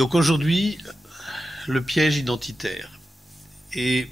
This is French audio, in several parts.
Donc aujourd'hui, le piège identitaire. Et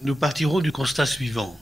nous partirons du constat suivant.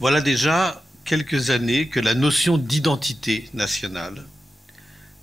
Voilà déjà quelques années que la notion d'identité nationale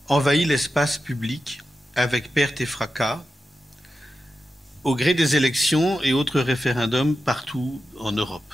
envahit l'espace public avec perte et fracas au gré des élections et autres référendums partout en Europe.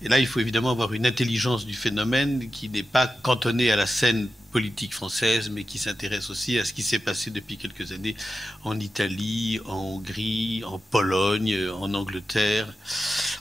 Et là, il faut évidemment avoir une intelligence du phénomène qui n'est pas cantonnée à la scène politique française, mais qui s'intéresse aussi à ce qui s'est passé depuis quelques années en Italie, en Hongrie, en Pologne, en Angleterre,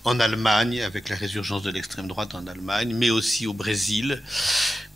en Allemagne, avec la résurgence de l'extrême droite en Allemagne, mais aussi au Brésil,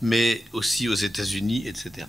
mais aussi aux États-Unis, etc.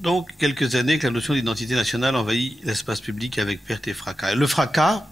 Donc, quelques années que la notion d'identité nationale envahit l'espace public avec perte et fracas. Le fracas,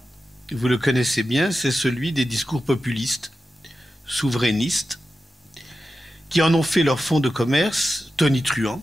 vous le connaissez bien, c'est celui des discours populistes, souverainistes, qui en ont fait leur fonds de commerce tonitruant,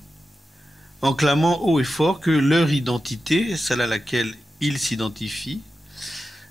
en clamant haut et fort que leur identité, celle à laquelle ils s'identifient,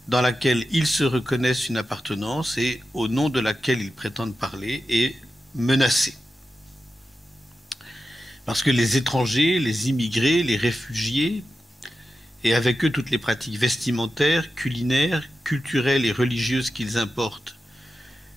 dans laquelle ils se reconnaissent une appartenance et au nom de laquelle ils prétendent parler, est menacée. Parce que les étrangers, les immigrés, les réfugiés, et avec eux toutes les pratiques vestimentaires, culinaires, culturelles et religieuses qu'ils importent,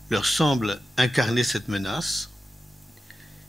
leur semblent incarner cette menace,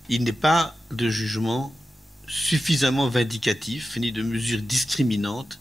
il n'est pas de jugement suffisamment vindicatif ni de mesures discriminantes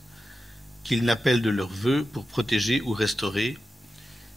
qu'ils n'appellent de leur vœu pour protéger ou restaurer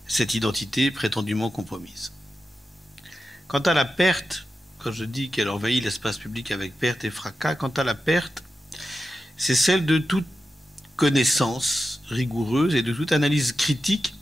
cette identité prétendument compromise. Quant à la perte, quand je dis qu'elle envahit l'espace public avec perte et fracas, quant à la perte, c'est celle de toute connaissance rigoureuse et de toute analyse critique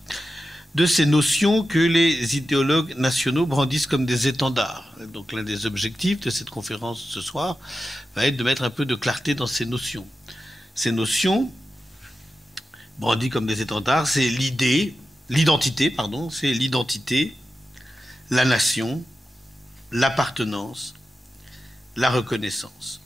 de ces notions que les idéologues nationaux brandissent comme des étendards. Donc l'un des objectifs de cette conférence ce soir va être de mettre un peu de clarté dans ces notions. Ces notions, brandies comme des étendards, c'est l'idée, l'identité, pardon, c'est l'identité, la nation, l'appartenance, la reconnaissance.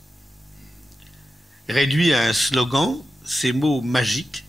Réduit à un slogan, ces mots magiques,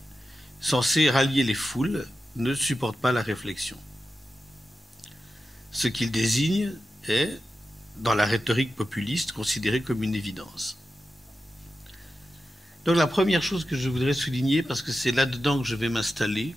censés rallier les foules, ne supportent pas la réflexion. Ce qu'ils désignent est, dans la rhétorique populiste, considéré comme une évidence. Donc la première chose que je voudrais souligner, parce que c'est là-dedans que je vais m'installer,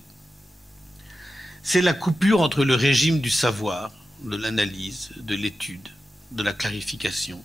c'est la coupure entre le régime du savoir, de l'analyse, de l'étude, de la clarification,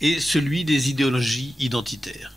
et celui des idéologies identitaires.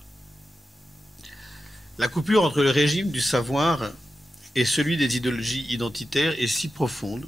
La coupure entre le régime du savoir et celui des idéologies identitaires est si profonde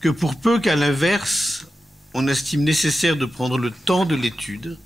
que pour peu qu'à l'inverse, on estime nécessaire de prendre le temps de l'étude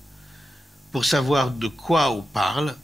pour savoir de quoi on parle,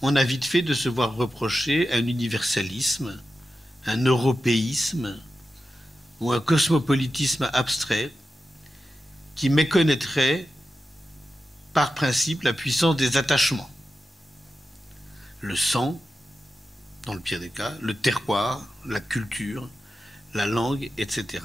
on a vite fait de se voir reprocher un universalisme, un européisme ou un cosmopolitisme abstrait qui méconnaîtrait par principe la puissance des attachements. Le sang, dans le pire des cas, le terroir, la culture, la langue, etc.,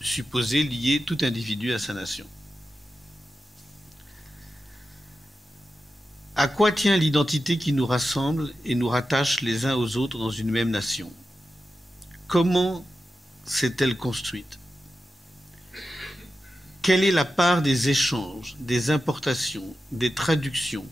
supposés lier tout individu à sa nation. À quoi tient l'identité qui nous rassemble et nous rattache les uns aux autres dans une même nation? Comment s'est-elle construite? Quelle est la part des échanges, des importations, des traductions,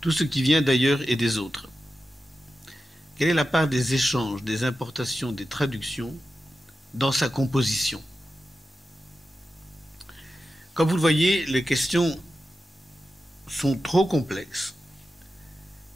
tout ce qui vient d'ailleurs et des autres. Quelle est la part des échanges, des importations, des traductions dans sa composition? Comme vous le voyez, les questions sont trop complexes.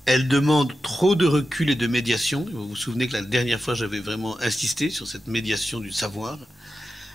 Elles demandent trop de recul et de médiation. Vous vous souvenez que la dernière fois, j'avais vraiment insisté sur cette médiation du savoir.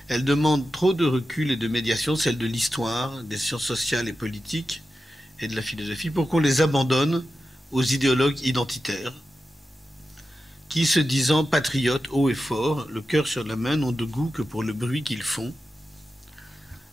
Elles demandent trop de recul et de médiation, celle de l'histoire, des sciences sociales et politiques, et de la philosophie pour qu'on les abandonne aux idéologues identitaires qui, se disant patriotes haut et fort, le cœur sur la main, n'ont de goût que pour le bruit qu'ils font,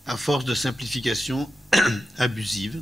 à force de simplification abusive,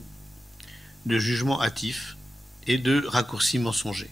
de jugement hâtif et de raccourcis mensongers.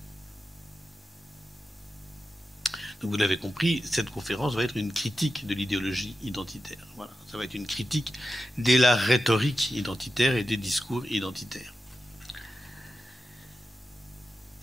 Donc vous l'avez compris, cette conférence va être une critique de l'idéologie identitaire. Voilà, ça va être une critique de la rhétorique identitaire et des discours identitaires.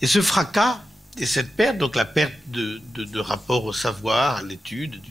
Et ce fracas et cette perte, donc la perte de, rapport au savoir, à l'étude,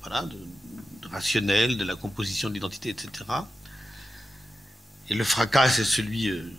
voilà, rationnelle, de la composition de l'identité, etc. Et le fracas, c'est celui euh,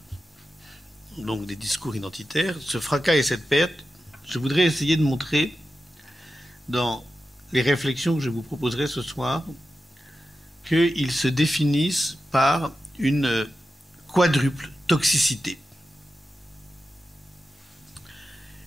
donc des discours identitaires. Ce fracas et cette perte, je voudrais essayer de montrer dans les réflexions que je vous proposerai ce soir qu'ils se définissent par une quadruple toxicité.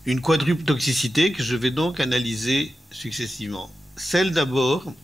Une quadruple toxicité que je vais donc analyser successivement. Celle d'abord,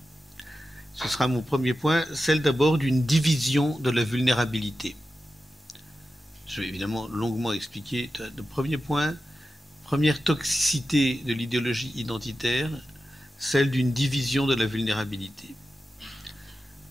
ce sera mon premier point, celle d'abord d'une division de la vulnérabilité. Je vais évidemment longuement expliquer. Le premier point, première toxicité de l'idéologie identitaire, celle d'une division de la vulnérabilité.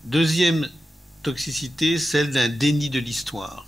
Deuxième toxicité, celle d'un déni de l'histoire.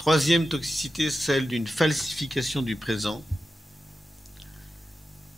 Troisième toxicité, celle d'une falsification du présent.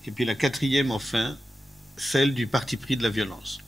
Et puis la quatrième, enfin, celle du parti pris de la violence.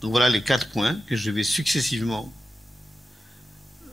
Donc voilà les quatre points que je vais successivement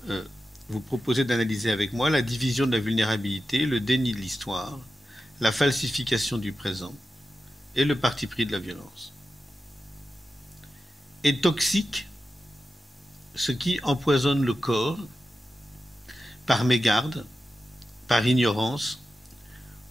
euh, vous proposer d'analyser avec moi. La division de la vulnérabilité, le déni de l'histoire, la falsification du présent et le parti pris de la violence. Et toxique, ce qui empoisonne le corps, par mégarde, par ignorance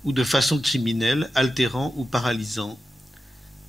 ou de façon criminelle, altérant ou paralysant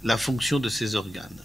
la fonction de ses organes.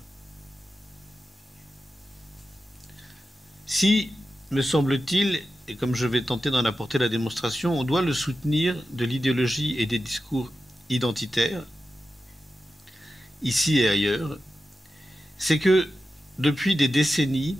Si, me semble-t-il, et comme je vais tenter d'en apporter la démonstration, on doit le soutenir de l'idéologie et des discours identitaires, ici et ailleurs, c'est que depuis des décennies,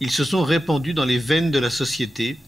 ils se sont répandus dans les veines de la société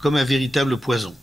comme un véritable poison.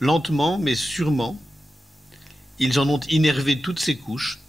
Lentement, mais sûrement, ils en ont innervé toutes ces couches,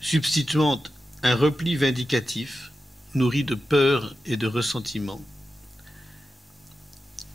substituant un repli vindicatif, nourri de peur et de ressentiment,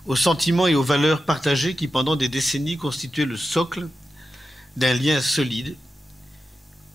aux sentiments et aux valeurs partagées qui pendant des décennies constituaient le socle d'un lien solide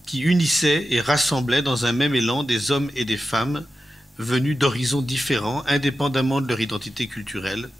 qui unissait et rassemblait dans un même élan des hommes et des femmes venus d'horizons différents, indépendamment de leur identité culturelle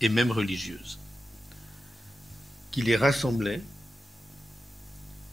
et même religieuse, qui les rassemblait,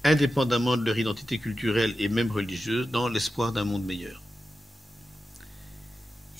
indépendamment de leur identité culturelle et même religieuse, dans l'espoir d'un monde meilleur.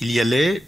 Il y allait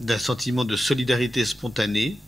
d'un sentiment de solidarité spontanée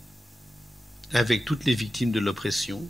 avec toutes les victimes de l'oppression,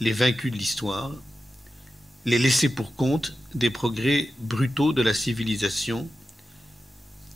les vaincus de l'histoire, les laisser pour compte des progrès brutaux de la civilisation,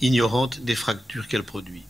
ignorante des fractures qu'elle produit.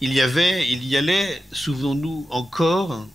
Il y avait, il y allait, souvenons-nous encore,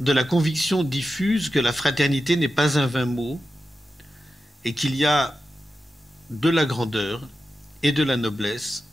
de la conviction diffuse que la fraternité n'est pas un vain mot et qu'il y a de la grandeur et de la noblesse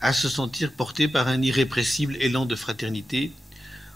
à se sentir porté par un irrépressible élan de fraternité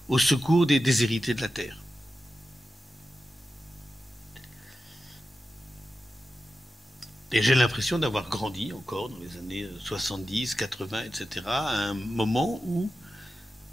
au secours des déshérités de la terre. Et j'ai l'impression d'avoir grandi encore dans les années 70, 80, etc., à un moment où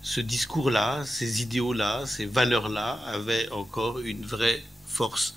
ce discours-là, ces idéaux-là, ces valeurs-là avaient encore une vraie force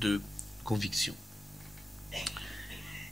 de conviction.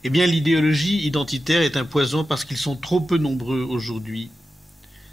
Eh bien, l'idéologie identitaire est un poison parce qu'ils sont trop peu nombreux aujourd'hui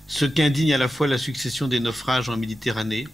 ce qu'indigne à la fois la succession des naufrages en Méditerranée,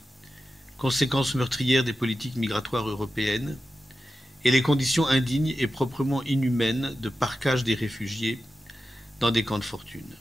conséquences meurtrières des politiques migratoires européennes, et les conditions indignes et proprement inhumaines de parquage des réfugiés dans des camps de fortune.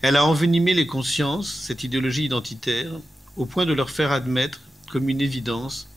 Elle a envenimé les consciences, cette idéologie identitaire, au point de leur faire admettre, comme une évidence,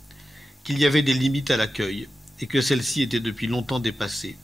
qu'il y avait des limites à l'accueil et que celles-ci étaient depuis longtemps dépassées,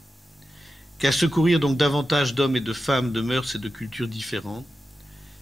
qu'à secourir donc davantage d'hommes et de femmes de mœurs et de cultures différentes,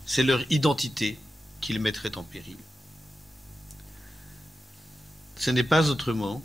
c'est leur identité qu'ils mettraient en péril. Ce n'est pas autrement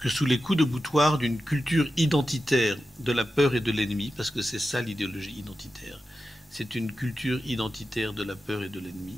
que sous les coups de boutoir d'une culture identitaire de la peur et de l'ennemi, parce que c'est ça l'idéologie identitaire, c'est une culture identitaire de la peur et de l'ennemi.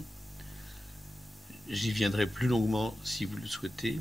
J'y viendrai plus longuement si vous le souhaitez.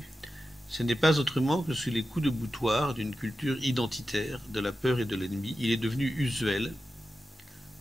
Ce n'est pas autrement que sous les coups de boutoir d'une culture identitaire de la peur et de l'ennemi, il est devenu usuel,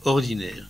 ordinaire,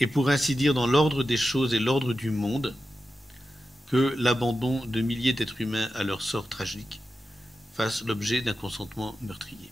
et pour ainsi dire dans l'ordre des choses et l'ordre du monde, que l'abandon de milliers d'êtres humains à leur sort tragique fasse l'objet d'un consentement meurtrier.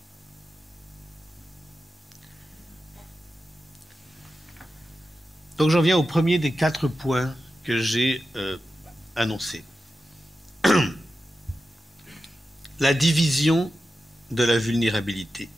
Donc j'en viens au premier des quatre points que j'ai euh, annoncés. la division de la vulnérabilité.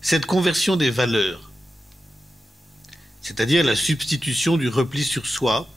Cette conversion des valeurs, c'est-à-dire la substitution du repli sur soi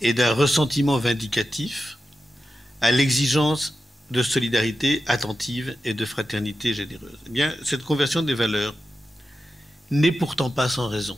et d'un ressentiment vindicatif à l'exigence de solidarité attentive et de fraternité généreuse. Eh bien, cette conversion des valeurs n'est pourtant pas sans raison.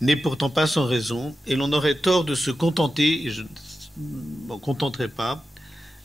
N'est pourtant pas sans raison, et l'on aurait tort de se contenter, et je ne m'en contenterai pas,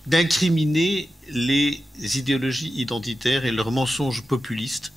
d'incriminer les idéologies identitaires et leurs mensonges populistes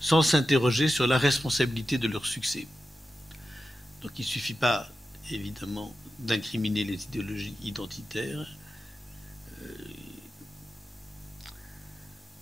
sans s'interroger sur la responsabilité de leur succès. Donc il ne suffit pas, évidemment, d'incriminer les idéologies identitaires euh,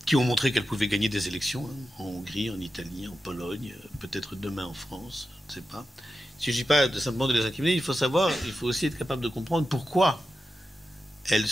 qui ont montré qu'elles pouvaient gagner des élections hein, en Hongrie, en Italie, en Pologne, euh, peut-être demain en France, je ne sais pas. Il ne suffit pas simplement de les incriminer, il faut savoir, il faut aussi être capable de comprendre pourquoi elles,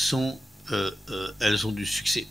euh, elles ont du succès.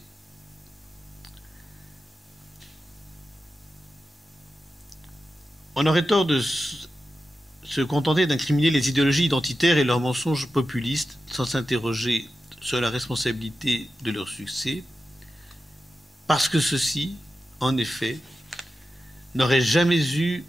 On aurait tort de se contenter d'incriminer les idéologies identitaires et leurs mensonges populistes sans s'interroger sur la responsabilité de leur succès, parce que ceux-ci, en effet, n'auraient jamais eu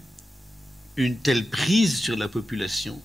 une telle prise sur la population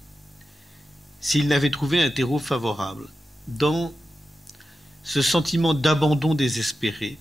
s'ils n'avaient trouvé un terreau favorable dans ce sentiment d'abandon désespéré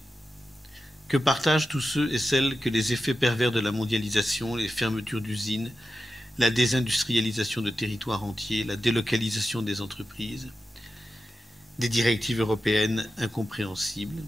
que partagent tous ceux et celles que les effets pervers de la mondialisation, les fermetures d'usines, la désindustrialisation de territoires entiers, la délocalisation des entreprises, des directives européennes incompréhensibles,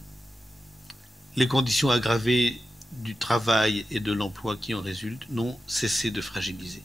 les conditions aggravées du travail et de l'emploi qui en résultent n'ont cessé de fragiliser.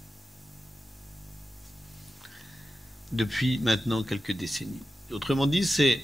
Depuis maintenant quelques décennies. Autrement dit, c'est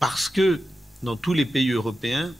parce que dans tous les pays européens,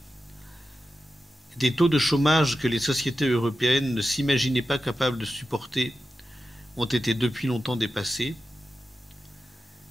des taux de chômage que les sociétés européennes ne s'imaginaient pas capables de supporter ont été depuis longtemps dépassés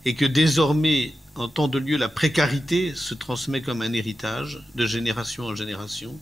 et que désormais, en temps de lieu, la précarité se transmet comme un héritage de génération en génération.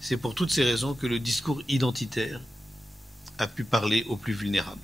C'est pour toutes ces raisons que le discours identitaire a pu parler aux plus vulnérables.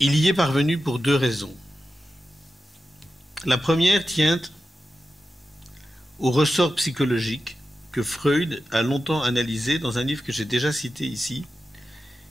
Il y est parvenu pour deux raisons. La première tient au ressort psychologique que Freud a longtemps analysé dans un livre que j'ai déjà cité ici,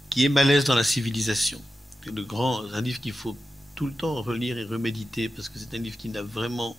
qui est Malaise dans la civilisation. Un livre qu'il faut tout le temps relire et reméditer parce que c'est un livre qui n'a vraiment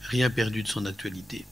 rien perdu de son actualité.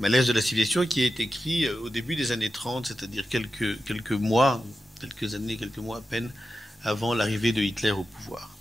Malaise de la civilisation qui est écrit euh, au début des années 30, c'est-à-dire quelques mois, quelques années, quelques mois à peine avant l'arrivée de Hitler au pouvoir.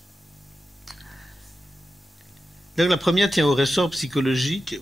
La première tient au ressort psychologique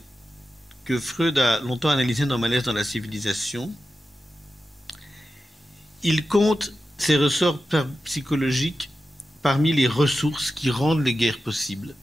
que Freud a longtemps analysé dans Malaise dans la civilisation, il compte ces ressorts psychologiques parmi les ressources qui rendent les guerres possibles,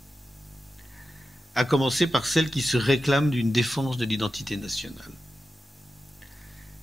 à commencer par celles qui se réclament d'une défense de l'identité nationale.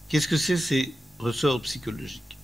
Qu'est-ce que c'est ces ressorts psychologiques?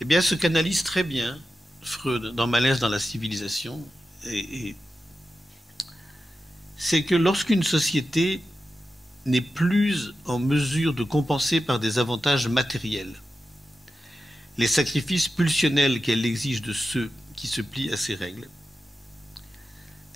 Eh bien, se canalise très bien Freud dans Malaise dans la civilisation c'est que lorsqu'une société n'est plus en mesure de compenser par des avantages matériels les sacrifices pulsionnels qu'elle exige de ceux qui se plient à ses règles,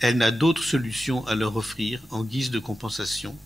elle n'a d'autre solution à leur offrir en guise de compensation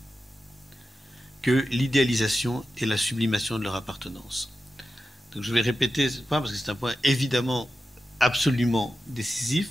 que l'idéalisation et la sublimation de leur appartenance. Donc je vais répéter ce point parce que c'est un point évidemment absolument décisif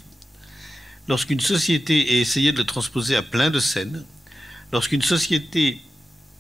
lorsqu'une société, et essayer de le transposer à plein de scènes, lorsqu'une société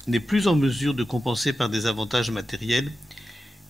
n'est plus en mesure de compenser par des avantages matériels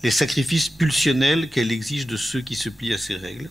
les sacrifices pulsionnels qu'elle exige de ceux qui se plient à ses règles,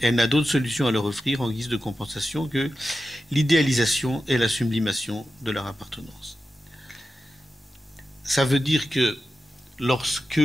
elle n'a d'autre solution à leur offrir en guise de compensation que l'idéalisation et la sublimation de leur appartenance. Ça veut dire que lorsque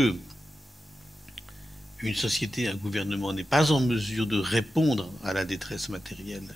une société, un gouvernement n'est pas en mesure de répondre à la détresse matérielle,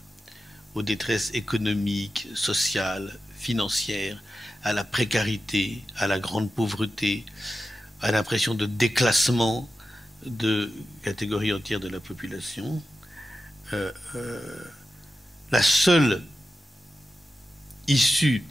aux détresses économiques, sociales, financières, à la précarité, à la grande pauvreté, à l'impression de déclassement de catégories entières de la population, euh, la seule issue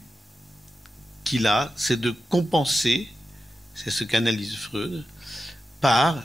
qu'il a, c'est de compenser, c'est ce qu'analyse Freud, par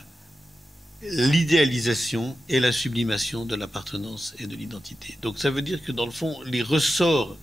l'idéalisation et la sublimation de l'appartenance et de l'identité. Donc ça veut dire que dans le fond, les ressorts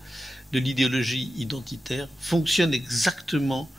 de l'idéologie identitaire fonctionnent exactement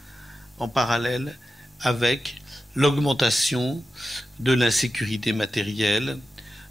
en parallèle avec l'augmentation de l'insécurité matérielle,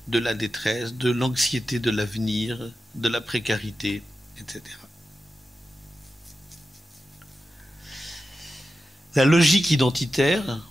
de la détresse, de l'anxiété de l'avenir, de la précarité, etc. La logique identitaire,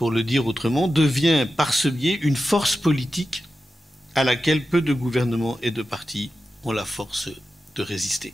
pour le dire autrement, devient par ce biais une force politique à laquelle peu de gouvernements et de partis ont la force de résister.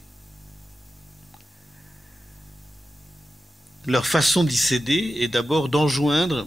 Leur façon d'y céder est d'abord d'enjoindre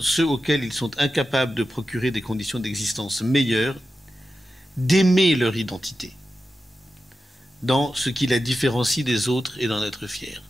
ceux auxquels ils sont incapables de procurer des conditions d'existence meilleures d'aimer leur identité dans ce qui la différencie des autres et d'en être fiers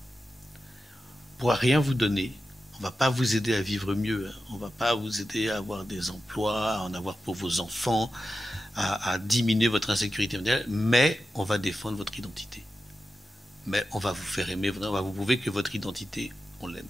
pourra rien vous donner. On va pas vous aider à vivre mieux. Hein. On va pas vous aider à avoir des emplois, à en avoir pour vos enfants, à, diminuer votre insécurité mondiale. Mais on va défendre votre identité. Mais on va vous faire aimer, on va vous prouver que votre identité, on l'aime.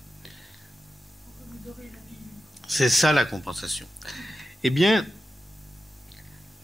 C'est ça la compensation. Eh bien,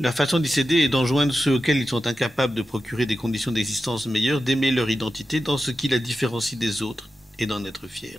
la façon d'y céder est d'enjoindre ceux auxquels ils sont incapables de procurer des conditions d'existence meilleures, d'aimer leur identité dans ce qui la différencie des autres et d'en être fier.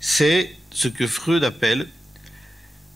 C'est ce que Freud appelle,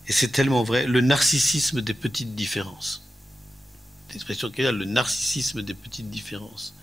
et c'est tellement vrai, le narcissisme des petites différences. L'expression qu'il a, le narcissisme des petites différences.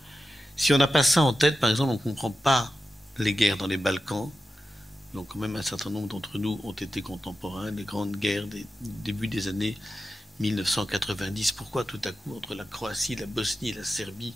Si on n'a pas ça en tête, par exemple, on ne comprend pas les guerres dans les Balkans. Donc quand même un certain nombre d'entre nous ont été contemporains des grandes guerres des début des années 1990. Pourquoi tout à coup entre la Croatie, la Bosnie et la Serbie,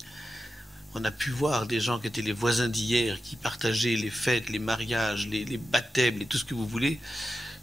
on a pu voir des gens qui étaient les voisins d'hier, qui partageaient les fêtes, les mariages, les, baptêmes, et tout ce que vous voulez,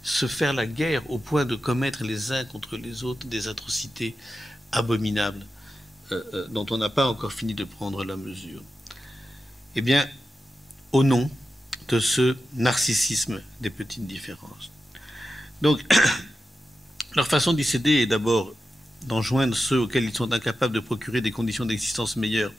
se faire la guerre au point de commettre les uns contre les autres des atrocités abominables euh, euh, dont on n'a pas encore fini de prendre la mesure. Eh bien, au nom de ce narcissisme des petites différences. Donc, leur façon d'y céder est d'abord d'enjoindre ceux auxquels ils sont incapables de procurer des conditions d'existence meilleures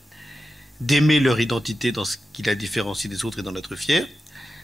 d'aimer leur identité dans ce qui la différencie des autres et d'en être fier.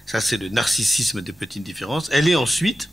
Ça, c'est le narcissisme des petites différences. Elle est ensuite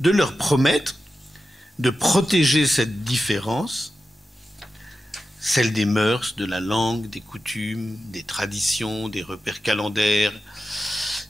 de leur promettre de protéger cette différence, celle des mœurs, de la langue, des coutumes, des traditions, des repères calendaires,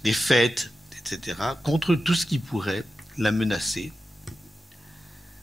des fêtes, etc., contre tout ce qui pourrait la menacer,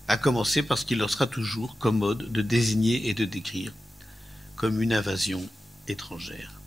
à commencer parce qu'il leur sera toujours commode de désigner et de décrire comme une invasion étrangère.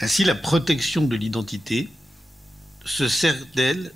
Ainsi, la protection de l'identité se sert d'elle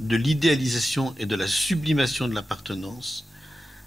de l'idéalisation et de la sublimation de l'appartenance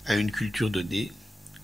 à une culture donnée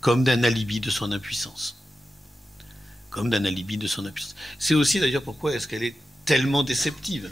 comme d'un alibi de son impuissance. Comme d'un alibi de son impuissance. C'est aussi d'ailleurs pourquoi est-ce qu'elle est tellement déceptive.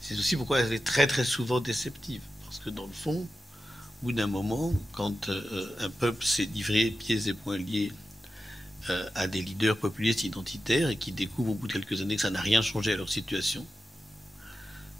C'est aussi pourquoi elle est très très souvent déceptive. Parce que dans le fond, bout d'un moment, quand euh, un peuple s'est livré pieds et poings liés euh, à des leaders populistes identitaires et qui découvrent au bout de quelques années que ça n'a rien changé à leur situation,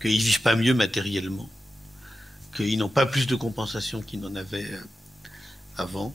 qu'ils vivent pas mieux matériellement, qu'ils n'ont pas plus de compensation qu'ils n'en avaient euh, avant,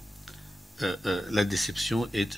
la déception est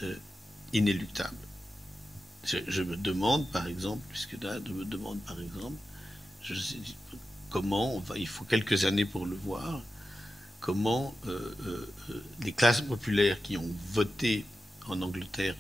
inéluctable. Je, me demande, par exemple, puisque là, je me demande, par exemple, je comment, il faut quelques années pour le voir, comment euh, euh, euh, les classes populaires qui ont voté en Angleterre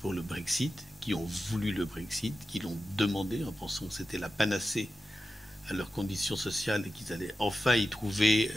pour le Brexit, qui ont voulu le Brexit, qui l'ont demandé en pensant que c'était la panacée à leurs conditions sociales et qu'ils allaient enfin y trouver,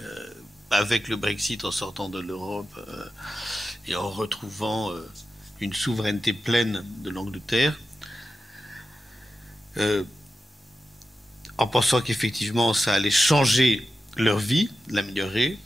avec le Brexit, en sortant de l'Europe et en retrouvant une souveraineté pleine de l'Angleterre, en pensant qu'effectivement ça allait changer leur vie, l'améliorer,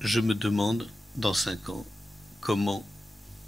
je me demande dans cinq ans comment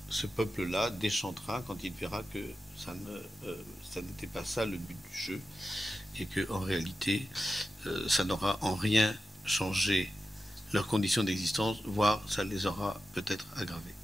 ce peuple-là déchantera quand il verra que ça euh, n'était pas ça le but du jeu et que en réalité euh, ça n'aura en rien changé leurs conditions d'existence, voire ça les aura peut-être aggravées.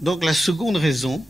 Donc la seconde raison,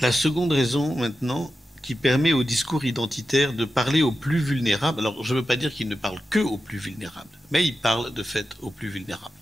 la seconde raison maintenant qui permet au discours identitaire de parler aux plus vulnérables. Alors, je ne veux pas dire qu'il ne parle que aux plus vulnérables, mais il parle de fait aux plus vulnérables.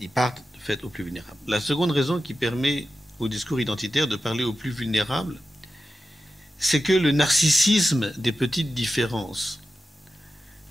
Il parle de fait aux plus vulnérables. La seconde raison qui permet au discours identitaire de parler aux plus vulnérables, c'est que le narcissisme des petites différences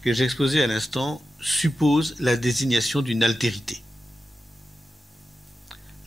que exposé à l'instant suppose la désignation d'une altérité.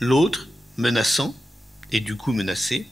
L'autre, menaçant, et du coup menacé,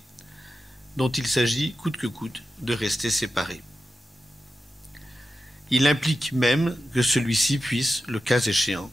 dont il s'agit coûte que coûte de rester séparé. Il implique même que celui-ci puisse, le cas échéant,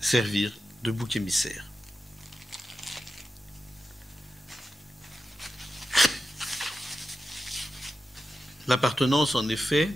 servir de bouc émissaire. L'appartenance, en effet,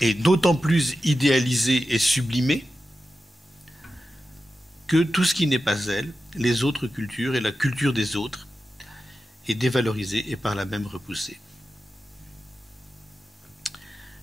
est d'autant plus idéalisée et sublimée que tout ce qui n'est pas elle, les autres cultures et la culture des autres, est dévalorisée et par là même repoussée.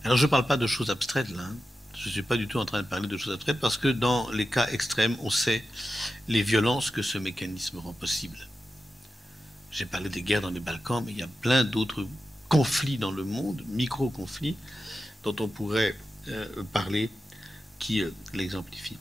Alors je ne parle pas de choses abstraites là, hein. je ne suis pas du tout en train de parler de choses abstraites parce que dans les cas extrêmes, on sait les violences que ce mécanisme rend possible. J'ai parlé des guerres dans les Balkans, mais il y a plein d'autres conflits dans le monde, micro-conflits, dont on pourrait euh, parler, qui euh, l'exemplifient.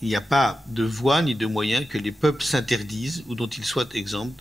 Il n'y a pas de voie ni de moyen que les peuples s'interdisent ou dont ils soient exempts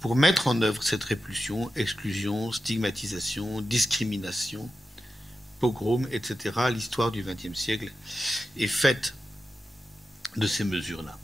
pour mettre en œuvre cette répulsion, exclusion, stigmatisation, discrimination, pogrom, etc. L'histoire du XXe siècle est faite de ces mesures-là.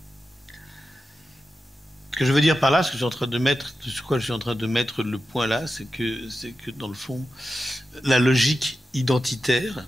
Ce que je veux dire par là, ce que je suis en train de mettre, sur quoi je suis en train de mettre le point là, c'est que, c'est que dans le fond, la logique identitaire,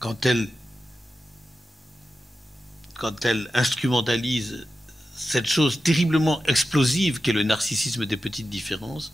quand elle, quand elle instrumentalise cette chose terriblement explosive qu'est le narcissisme des petites différences,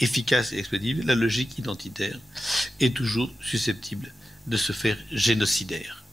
efficace et explosive, la logique identitaire est toujours susceptible de se faire génocidaire.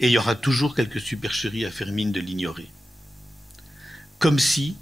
Et il y aura toujours quelques supercheries à faire mine de l'ignorer comme si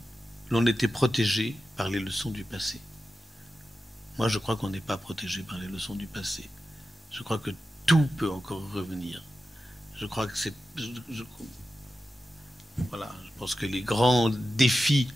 l'on était protégé par les leçons du passé. Moi, je crois qu'on n'est pas protégé par les leçons du passé. Je crois que tout peut encore revenir. Je crois que c'est... voilà, je pense que les grands défis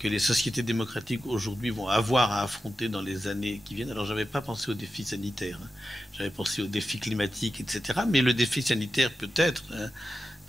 que les sociétés démocratiques aujourd'hui vont avoir à affronter dans les années qui viennent. Alors, je n'avais pas pensé aux défis sanitaires, hein. j'avais pensé aux défis climatiques, etc. Mais le défi sanitaire, peut-être, hein,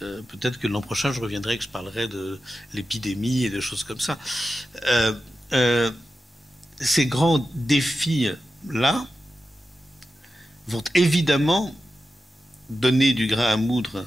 euh, peut-être que l'an prochain, je reviendrai et que je parlerai de l'épidémie et de choses comme ça. Euh, euh, ces grands défis-là vont évidemment donner du grain à moudre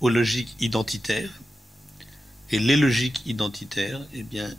aux logiques identitaires. Et les logiques identitaires, eh bien,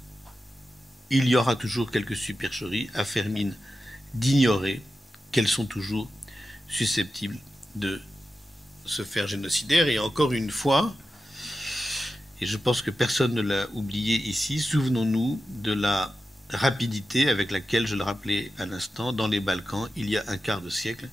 il y aura toujours quelques supercheries à faire mine d'ignorer qu'elles sont toujours susceptibles de se faire génocidaire. Et encore une fois, et je pense que personne ne l'a oublié ici, souvenons-nous de la rapidité avec laquelle, je le rappelais à l'instant, dans les Balkans, il y a un quart de siècle,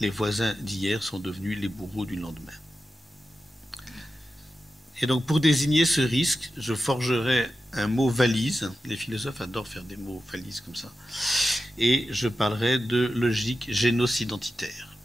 les voisins d'hier sont devenus les bourreaux du lendemain. Et donc pour désigner ce risque, je forgerai un mot valise. Les philosophes adorent faire des mots valises comme ça. Et je parlerai de logique génocidentitaire.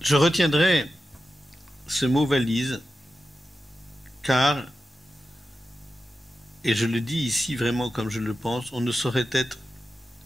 Je retiendrai ce mot valise car, et je le dis ici vraiment comme je le pense, on ne saurait être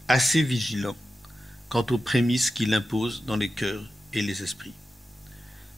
assez vigilant quant aux prémices qu'il impose dans les cœurs et les esprits.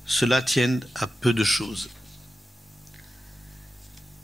Cela tienne à peu de choses.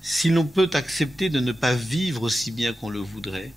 Si l'on peut accepter de ne pas vivre aussi bien qu'on le voudrait,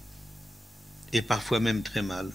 et parfois même très mal,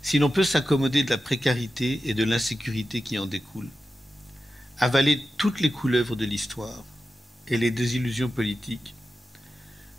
si l'on peut s'accommoder de la précarité et de l'insécurité qui en découlent, avaler toutes les couleuvres de l'histoire et les désillusions politiques,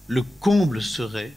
le comble serait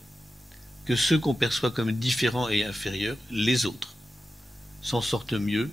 que ceux qu'on perçoit comme différents et inférieurs, les autres, s'en sortent mieux,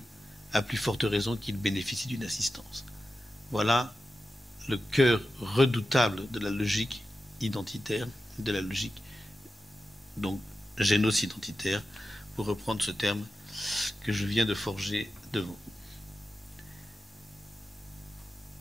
à plus forte raison qu'ils bénéficient d'une assistance. Voilà le cœur redoutable de la logique identitaire, de la logique donc génocidentitaire, pour reprendre ce terme que je viens de forger devant.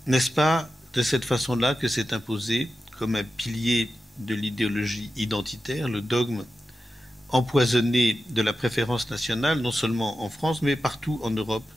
N'est-ce pas de cette façon-là que s'est imposé, comme un pilier de l'idéologie identitaire, le dogme empoisonné de la préférence nationale, non seulement en France, mais partout en Europe,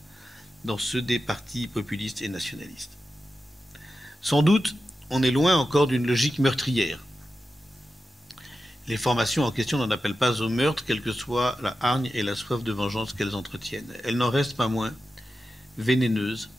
dans ceux des partis populistes et nationalistes Sans doute, on est loin encore d'une logique meurtrière. Les formations en question n'en appellent pas au meurtre, quelle que soit la hargne et la soif de vengeance qu'elles entretiennent. Elles n'en restent pas moins vénéneuses,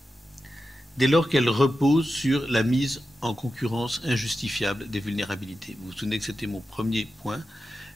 dès lors qu'elles reposent sur la mise en concurrence injustifiable des vulnérabilités. Vous vous souvenez que c'était mon premier point,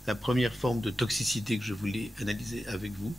la première forme de toxicité que je voulais analyser avec vous,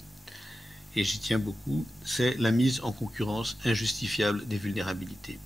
et j'y tiens beaucoup, c'est la mise en concurrence injustifiable des vulnérabilités.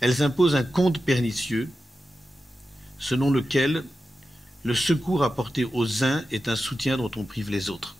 Elles imposent un compte pernicieux selon lequel le secours apporté aux uns est un soutien dont on prive les autres.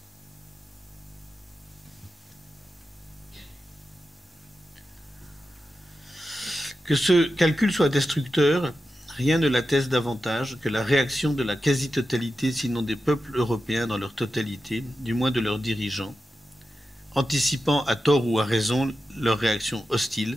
Que ce calcul soit destructeur, rien ne l'atteste davantage que la réaction de la quasi-totalité, sinon des peuples européens dans leur totalité, du moins de leurs dirigeants, anticipant à tort ou à raison leur réaction hostile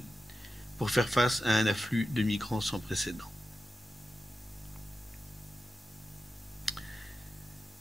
pour faire face à un afflux de migrants sans précédent.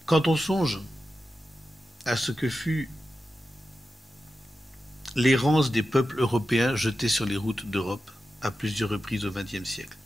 Quand on songe à ce que fut l'errance des peuples européens jetés sur les routes d'Europe à plusieurs reprises au XXe siècle,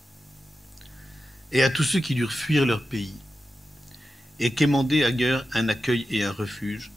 et à tous ceux qui durent fuir leur pays, et quémander ailleurs un accueil et un refuge,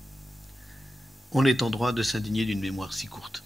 on est en droit de s'indigner d'une mémoire si courte.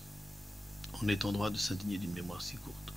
On est en droit de s'indigner d'une mémoire si courte.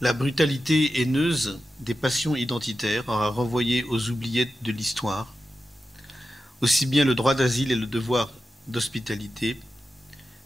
La brutalité haineuse des passions identitaires aura renvoyé aux oubliettes de l'histoire aussi bien le droit d'asile et le devoir d'hospitalité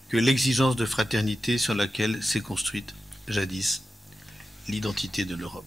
que l'exigence de fraternité sur laquelle s'est construite jadis l'identité de l'Europe.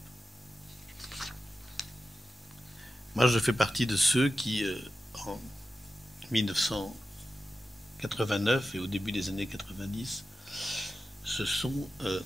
Moi, je fais partie de ceux qui, euh, en 1989 et au début des années 90, se sont euh,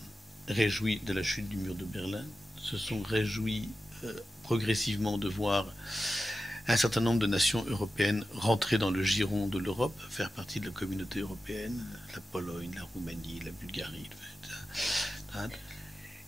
réjouis de la chute du mur de Berlin, se sont réjouis euh, progressivement de voir un certain nombre de nations européennes rentrer dans le giron de l'Europe, faire partie de la communauté européenne, la Pologne, la Roumanie, la Bulgarie.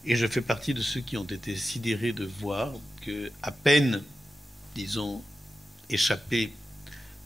Et je fais partie de ceux qui ont été sidérés de voir que, à peine, disons, échappé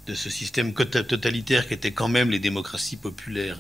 de ce système totalitaire qui était quand même les démocraties populaires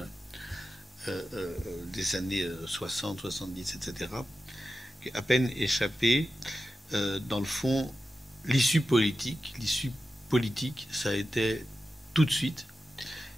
euh, euh, des années 60, 70, etc., à peine échappé, euh, dans le fond, l'issue politique, l'issue politique, ça a été tout de suite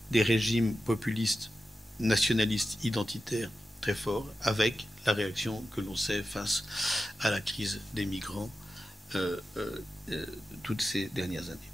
des régimes populistes, nationalistes, identitaires très forts, avec la réaction que l'on sait face à la crise des migrants toutes ces dernières années.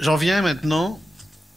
J'en viens maintenant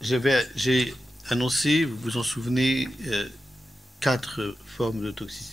j'ai annoncé, vous vous en souvenez, euh, quatre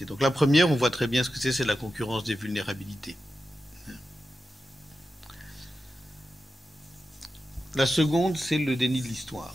Donc la première, on voit très bien ce que c'est, c'est la concurrence des vulnérabilités. La seconde, c'est le déni de l'histoire.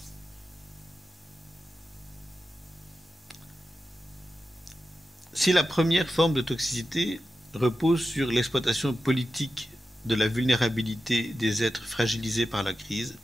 Si la première forme de toxicité repose sur l'exploitation politique de la vulnérabilité des êtres fragilisés par la crise,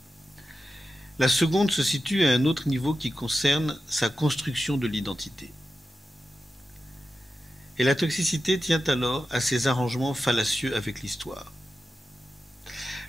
la seconde se situe à un autre niveau qui concerne sa construction de l'identité. Et la toxicité tient alors à ses arrangements fallacieux avec l'histoire.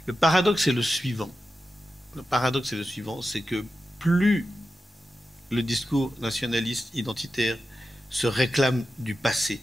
Le paradoxe est le suivant. Le paradoxe est le suivant, c'est que plus le discours nationaliste identitaire se réclame du passé,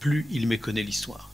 plus il méconnaît l'histoire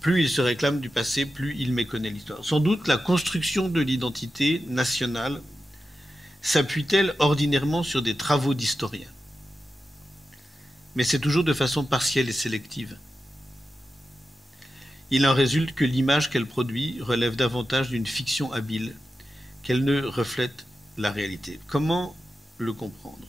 plus il se réclame du passé, plus il méconnaît l'histoire. Sans doute la construction de l'identité nationale s'appuie-t-elle ordinairement sur des travaux d'historiens. Mais c'est toujours de façon partielle et sélective. Il en résulte que l'image qu'elle produit relève davantage d'une fiction habile qu'elle ne reflète la réalité. Comment le comprendre?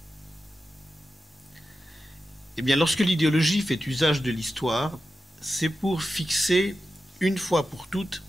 Eh bien, lorsque l'idéologie fait usage de l'histoire, c'est pour fixer une fois pour toutes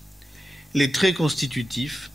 les traits constitutifs,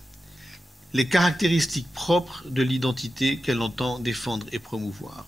les caractéristiques propres de l'identité qu'elle entend défendre et promouvoir.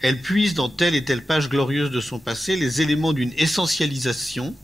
Elle puise dans telle et telle page glorieuse de son passé les éléments d'une essentialisation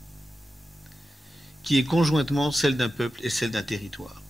qui est conjointement celle d'un peuple et celle d'un territoire.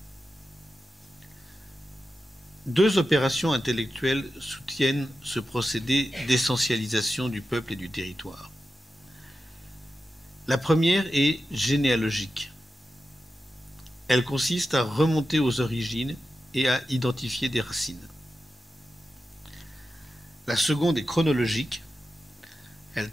Deux opérations intellectuelles soutiennent ce procédé d'essentialisation du peuple et du territoire. La première est généalogique. elle consiste à remonter aux origines et à identifier des racines. La seconde est chronologique. Elle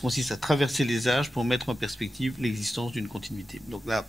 consiste à traverser les âges pour mettre en perspective l'existence d'une continuité. Donc la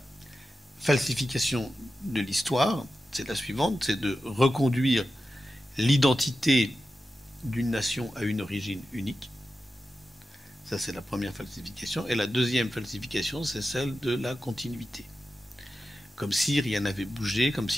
falsification de l'histoire, c'est la suivante, c'est de reconduire l'identité d'une nation à une origine unique. Ça, c'est la première falsification. Et la deuxième falsification, c'est celle de la continuité. Comme si rien n'avait bougé, comme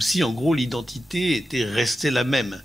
si en gros l'identité était restée la même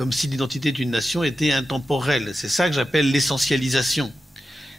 comme si l'identité d'une nation était intemporelle. C'est ça que j'appelle l'essentialisation.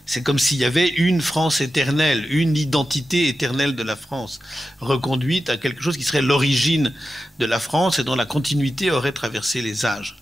C'est comme s'il y avait une France éternelle, une identité éternelle de la France, reconduite à quelque chose qui serait l'origine de la France et dont la continuité aurait traversé les âges.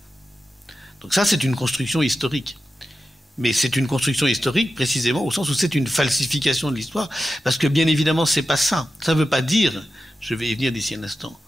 Donc ça, c'est une construction historique. Mais c'est une construction historique précisément au sens où c'est une falsification de l'histoire, parce que bien évidemment, c'est pas ça. Ça ne veut pas dire, je vais y venir d'ici un instant,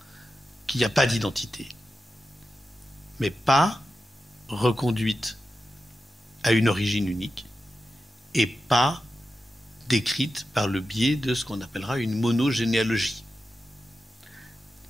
qu'il n'y a pas d'identité mais pas reconduite à une origine unique et pas décrite par le biais de ce qu'on appellera une monogénéalogie.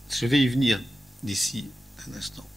Je vais y venir d'ici un instant.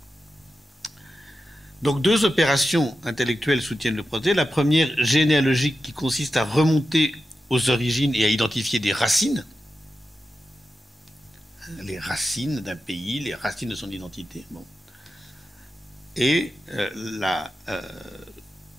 Donc deux opérations intellectuelles soutiennent le projet. La première généalogique qui consiste à remonter aux origines et à identifier des racines, les racines d'un pays, les racines de son identité. Bon. Et euh, la euh,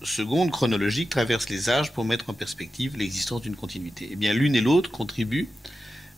seconde chronologique traverse les âges pour mettre en perspective l'existence d'une continuité. Eh bien, l'une et l'autre contribuent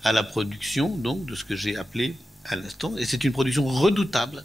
à la production donc de ce que j'ai appelé à l'instant, et c'est une production redoutable,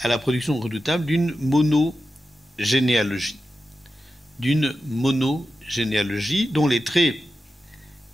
à la production redoutable d'une monogénéalogie, d'une monogénéalogie dont les traits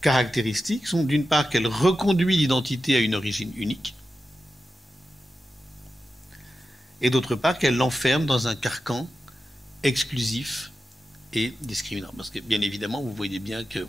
caractéristiques sont d'une part qu'elle reconduit l'identité à une origine unique, et d'autre part qu'elle l'enferme dans un carcan exclusif et discriminant. Parce que bien évidemment, vous voyez bien que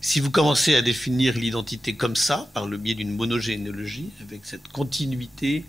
si vous commencez à définir l'identité comme ça, par le biais d'une monogénéalogie, avec cette continuité,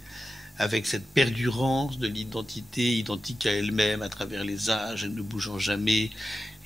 avec cette perdurance de l'identité identique à elle-même à travers les âges, ne bougeant jamais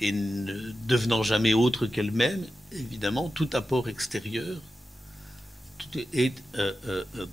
et ne devenant jamais autre qu'elle-même, évidemment, tout apport extérieur est euh, euh, euh,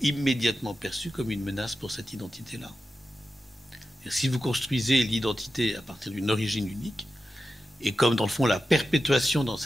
immédiatement perçu comme une menace pour cette identité-là. Si vous construisez l'identité à partir d'une origine unique, et comme dans le fond la perpétuation dans,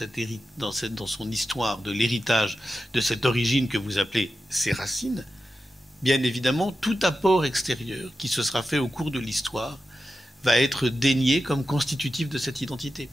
dans son histoire de l'héritage de cette origine que vous appelez ses racines, bien évidemment, tout apport extérieur qui se sera fait au cours de l'histoire va être dénié comme constitutif de cette identité.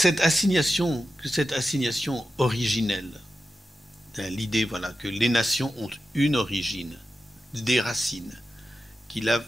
Cette assignation, cette assignation originelle, hein, l'idée voilà que les nations ont une origine, des racines, qu'il a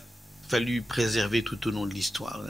fallu préserver tout au long de l'histoire,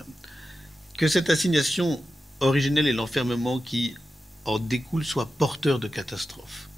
que cette assignation originelle et l'enfermement qui en découle soit porteur de catastrophes.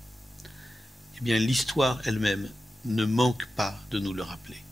Eh bien, l'histoire elle-même ne manque pas de nous le rappeler.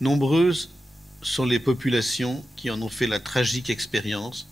Nombreuses sont les populations qui en ont fait la tragique expérience.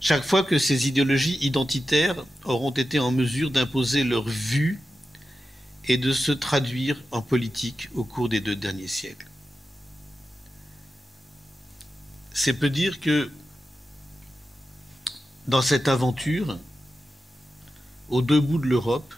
Chaque fois que ces idéologies identitaires auront été en mesure d'imposer leur vue et de se traduire en politique au cours des deux derniers siècles. C'est peu dire que dans cette aventure, aux deux bouts de l'Europe,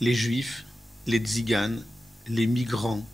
les juifs, les tziganes, les migrants,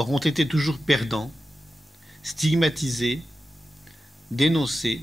auront été toujours perdants, stigmatisés, dénoncés,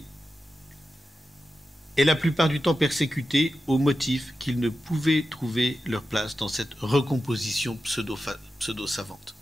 et la plupart du temps persécutés au motif qu'ils ne pouvaient trouver leur place dans cette recomposition pseudo-savante.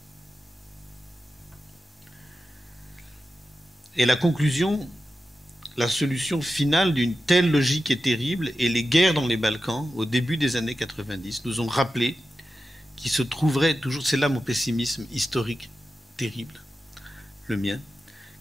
Et la conclusion, la solution finale d'une telle logique est terrible, et les guerres dans les Balkans, au début des années 90, nous ont rappelé qui se trouverait toujours, c'est là mon pessimisme historique terrible, le mien,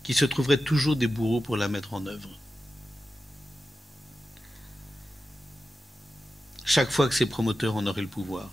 qui se trouverait toujours des bourreaux pour la mettre en œuvre. Chaque fois que ces promoteurs en auraient le pouvoir.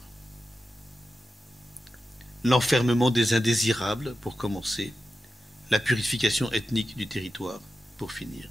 L'enfermement des indésirables, pour commencer, la purification ethnique du territoire, pour finir.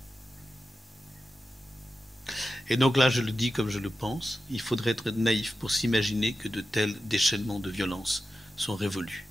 Et donc là, je le dis comme je le pense, il faudrait être naïf pour s'imaginer que de tels déchaînements de violence sont révolus.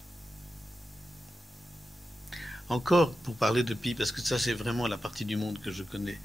Encore, pour parler de pays, parce que ça c'est vraiment la partie du monde que je connais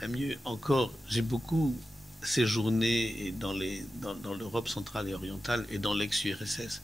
la mieux, encore, j'ai beaucoup séjourné dans l'Europe centrale et orientale et dans l'ex-URSS.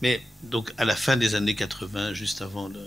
Mais donc à la fin des années 80, juste avant le,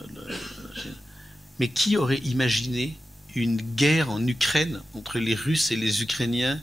mais qui aurait imaginé une guerre en Ukraine entre les Russes et les Ukrainiens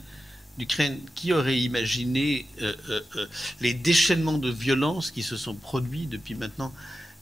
d'Ukraine. Qui aurait imaginé euh, euh, euh, les déchaînements de violence qui se sont produits depuis maintenant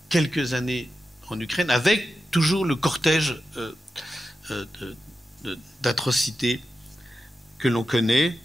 quelques années en Ukraine, avec toujours le cortège d'atrocités que l'on connaît,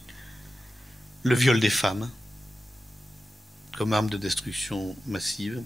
le viol des femmes comme arme de destruction massive,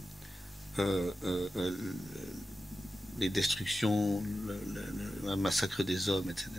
les destructions, le, massacre des hommes, etc.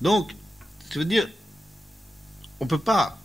Donc, ça veut dire, on ne peut pas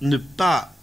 ne pas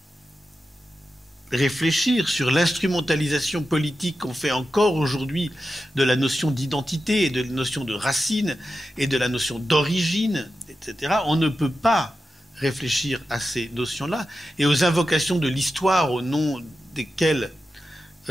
réfléchir sur l'instrumentalisation politique qu'on fait encore aujourd'hui de la notion d'identité et de la notion de racine et de la notion d'origine, etc. On ne peut pas réfléchir à ces notions-là et aux invocations de l'histoire au nom desquelles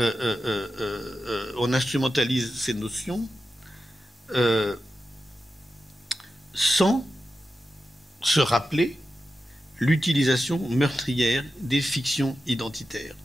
euh, euh, euh, on instrumentalise ces notions sans se rappeler l'utilisation meurtrière des fictions identitaires.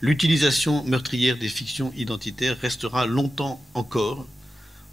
L'utilisation meurtrière des fictions identitaires restera longtemps encore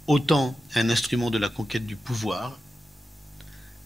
autant un instrument de la conquête du pouvoir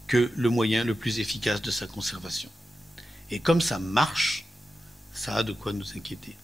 que le moyen le plus efficace de sa conservation. Et comme ça marche, ça a de quoi nous inquiéter.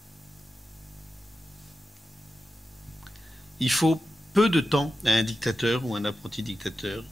Il faut peu de temps à un dictateur ou un apprenti dictateur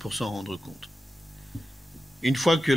pour s'en rendre compte. Une fois que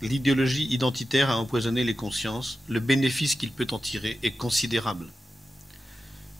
l'idéologie identitaire a empoisonné les consciences, le bénéfice qu'il peut en tirer est considérable.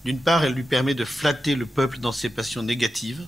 D'une part, elle lui permet de flatter le peuple dans ses passions négatives,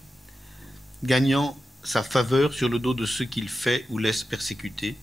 gagnant sa faveur sur le dos de ceux qu'il fait ou laisse persécuter.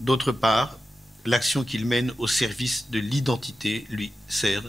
D'autre part, l'action qu'il mène au service de l'identité lui sert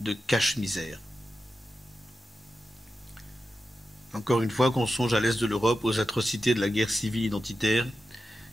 de cache-misère. Encore une fois, qu'on songe à l'est de l'Europe aux atrocités de la guerre civile identitaire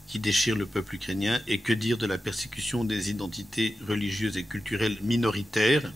qui déchire le peuple ukrainien, et que dire de la persécution des identités religieuses et culturelles minoritaires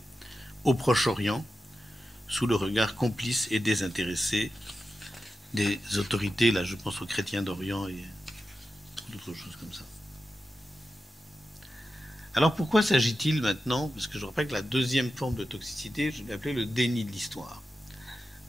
au Proche-Orient, sous le regard complice et désintéressé des autorités, là je pense aux chrétiens d'Orient et d'autres choses comme ça. Alors pourquoi s'agit-il maintenant, parce que je rappelle que la deuxième forme de toxicité, je l'ai appelée le déni de l'histoire.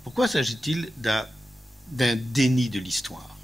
Pourquoi s'agit-il d'un déni de l'histoire?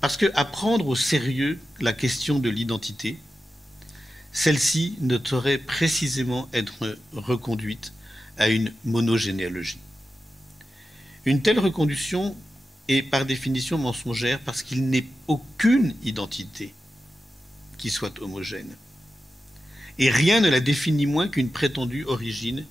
Parce que à prendre au sérieux la question de l'identité, celle-ci ne saurait précisément être reconduite à une monogénéalogie. Une telle reconduction est par définition mensongère parce qu'il n'est aucune identité qui soit homogène. Et rien ne la définit moins qu'une prétendue origine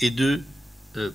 et de euh,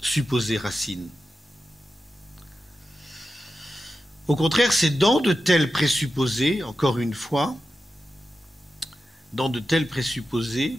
supposées racines. Au contraire, c'est dans de tels présupposés, encore une fois, dans de tels présupposés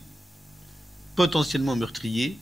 potentiellement meurtriers,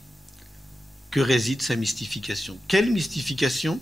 que réside sa mystification. Quelle mystification?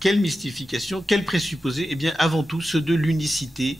Quelle mystification? Quel présupposé? Eh bien, avant tout, ceux de l'unicité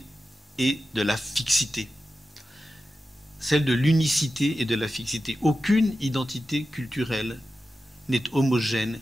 et de la fixité celle de l'unicité et de la fixité. Aucune identité culturelle n'est homogène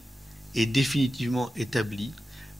et définitivement établie,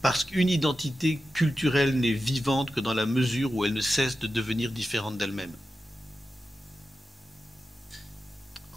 parce qu'une identité culturelle n'est vivante que dans la mesure où elle ne cesse de devenir différente d'elle-même.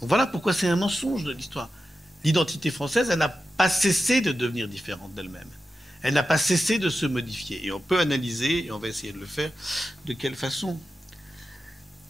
Voilà pourquoi c'est un mensonge de l'histoire. L'identité française, elle n'a pas cessé de devenir différente d'elle-même. Elle n'a pas cessé de se modifier. Et on peut analyser, et on va essayer de le faire, de quelle façon.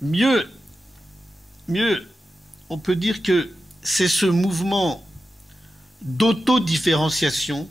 Mieux, mieux, on peut dire que c'est ce mouvement d'autodifférenciation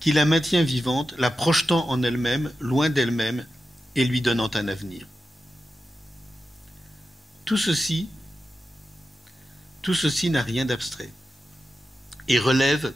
qui la maintient vivante, la projetant en elle-même, loin d'elle-même, et lui donnant un avenir. Tout ceci, tout ceci n'a rien d'abstrait et relève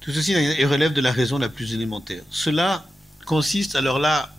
tout ceci relève de la raison la plus élémentaire. Cela consiste, alors là,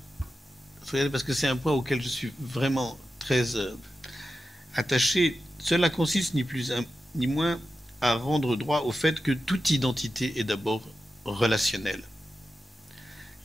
parce que c'est un point auquel je suis vraiment très euh, attaché, cela consiste ni plus ni moins à rendre droit au fait que toute identité est d'abord relationnelle.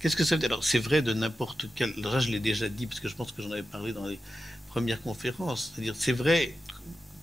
Qu'est-ce que ça veut dire? Alors, c'est vrai de n'importe quel. Là, je l'ai déjà dit, parce que je pense que j'en avais parlé dans les premières conférences. C'est-à-dire, c'est vrai,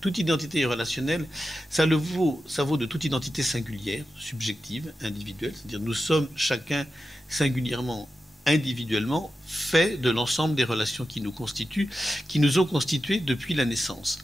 toute identité relationnelle. Ça, vaut, de toute identité singulière, subjective, individuelle. C'est-à-dire, nous sommes chacun singulièrement, individuellement, fait de l'ensemble des relations qui nous constituent, qui nous ont constitués depuis la naissance,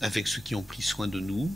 avec ceux qui ont pris soin de nous,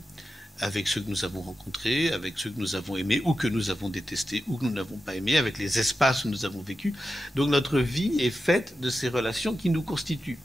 avec ceux que nous avons rencontrés, avec ceux que nous avons aimés ou que nous avons détestés ou que nous n'avons pas aimés, avec les espaces où nous avons vécu. Donc notre vie est faite de ces relations qui nous constituent.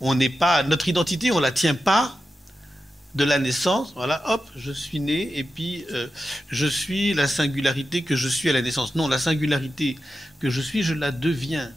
On n'est pas notre identité, on la tient pas de la naissance. Voilà, hop, je suis né et puis euh, je suis la singularité que je suis à la naissance. Non, la singularité que je suis, je la deviens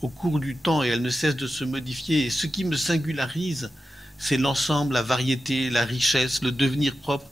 au cours du temps et elle ne cesse de se modifier. Et ce qui me singularise, c'est l'ensemble, la variété, la richesse, le devenir propre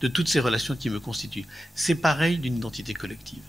de toutes ces relations qui me constituent. C'est pareil d'une identité collective.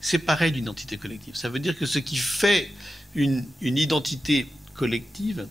C'est pareil d'une identité collective. Ça veut dire que ce qui fait une, identité collective,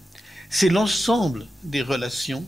c'est l'ensemble des relations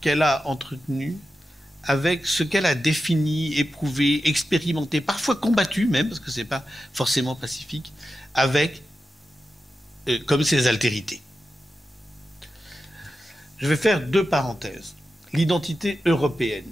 qu'elle a entretenues avec ce qu'elle a défini, éprouvé, expérimenté, parfois combattu même, parce que ce n'est pas forcément pacifique, avec euh, comme ses altérités. Je vais faire deux parenthèses. L'identité européenne.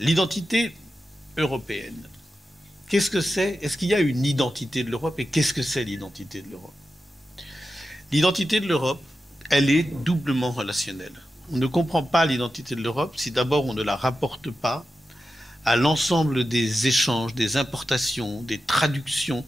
L'identité européenne. Qu'est-ce que c'est? Est-ce qu'il y a une identité de l'Europe? Et qu'est-ce que c'est l'identité de l'Europe? L'identité de l'Europe, elle est doublement relationnelle. On ne comprend pas l'identité de l'Europe si d'abord on ne la rapporte pas à l'ensemble des échanges, des importations, des traductions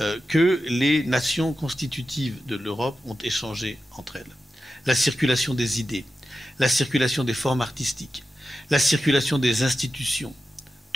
euh, que les nations constitutives de l'Europe ont échangé entre elles. La circulation des idées, la circulation des formes artistiques, la circulation des institutions.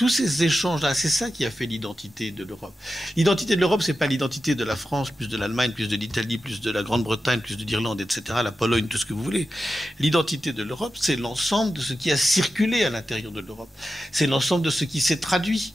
Tous ces échanges-là, c'est ça qui a fait l'identité de l'Europe. L'identité de l'Europe, c'est pas l'identité de la France, plus de l'Allemagne, plus de l'Italie, plus de la Grande-Bretagne, plus de l'Irlande, etc., la Pologne, tout ce que vous voulez. L'identité de l'Europe, c'est l'ensemble de ce qui a circulé à l'intérieur de l'Europe. C'est l'ensemble de ce qui s'est traduit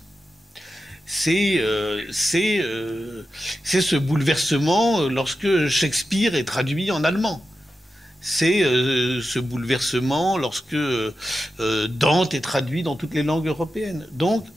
c'est euh, euh, ce bouleversement euh, lorsque Shakespeare est traduit en allemand. C'est ce bouleversement lorsque Dante est traduit dans toutes les langues européennes. Donc,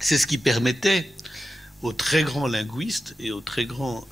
c'est ce qui permettait aux très grands linguistes et aux très grands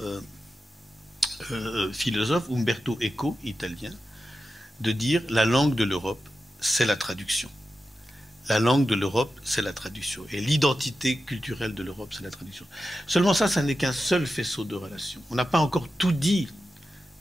philosophes, Umberto Eco, italien, de dire la langue de l'Europe, c'est la traduction. La langue de l'Europe, c'est la traduction. Et l'identité culturelle de l'Europe, c'est la traduction. Seulement ça, ça n'est qu'un seul faisceau de relations. On n'a pas encore tout dit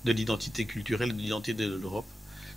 de l'identité culturelle, de l'identité de l'Europe,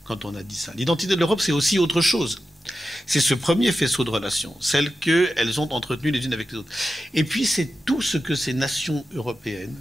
quand on a dit ça. L'identité de l'Europe, c'est aussi autre chose. C'est ce premier faisceau de relations, celles qu'elles ont entretenues les unes avec les autres. Et puis, c'est tout ce que ces nations européennes,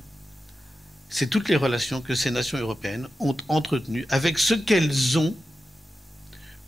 c'est toutes les relations que ces nations européennes ont entretenues avec ce qu'elles ont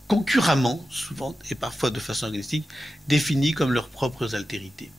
concurremment, souvent et parfois de façon agnostique, définis comme leurs propres altérités.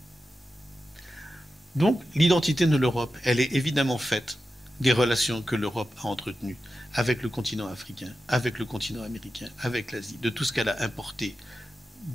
Donc l'identité de l'Europe, elle est évidemment faite des relations que l'Europe a entretenues avec le continent africain, avec le continent américain, avec l'Asie, de tout ce qu'elle a importé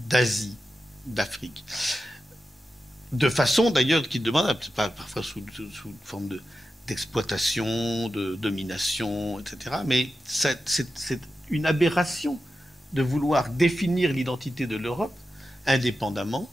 d'Asie, d'Afrique. De façon d'ailleurs qui demande, parfois sous, forme d'exploitation, de domination, etc. Mais c'est une aberration de vouloir définir l'identité de l'Europe indépendamment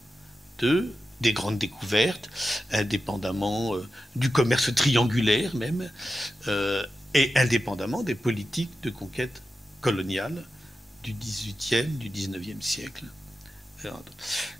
de des grandes découvertes, indépendamment euh, du commerce triangulaire même, euh, et indépendamment des politiques de conquête coloniale du XVIIIe, du XIXe siècle.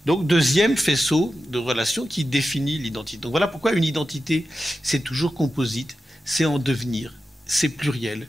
Donc deuxième faisceau de relations qui définit l'identité. Donc voilà pourquoi une identité, c'est toujours composite, c'est en devenir, c'est pluriel,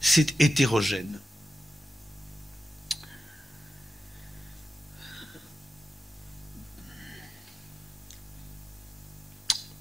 c'est hétérogène.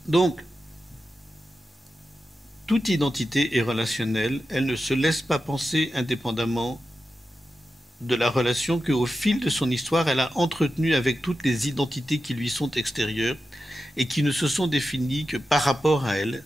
Donc, toute identité est relationnelle, elle ne se laisse pas penser indépendamment de la relation qu'au fil de son histoire, elle a entretenue avec toutes les identités qui lui sont extérieures et qui ne se sont définies que par rapport à elle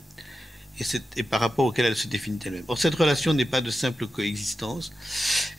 et, par rapport auquel elle se définit elle-même. Or, cette relation n'est pas de simple coexistence,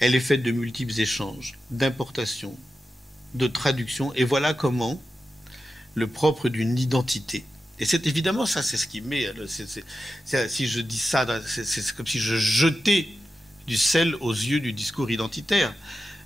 elle est faite de multiples échanges, d'importation, de traduction, et voilà comment le propre d'une identité et c'est évidemment ça, c'est ce qui met. si je dis ça, c'est comme si je jetais du sel aux yeux du discours identitaire.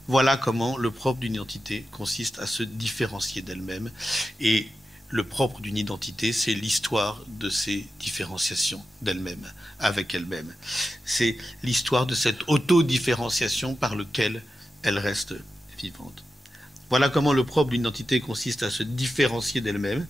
Voilà comment le propre d'une identité consiste à se différencier d'elle-même. Et le propre d'une identité, c'est l'histoire de ces différenciations d'elle-même, avec elle-même. C'est l'histoire de cette auto-différenciation par laquelle elle reste vivante. Voilà comment le propre d'une identité consiste à se différencier d'elle-même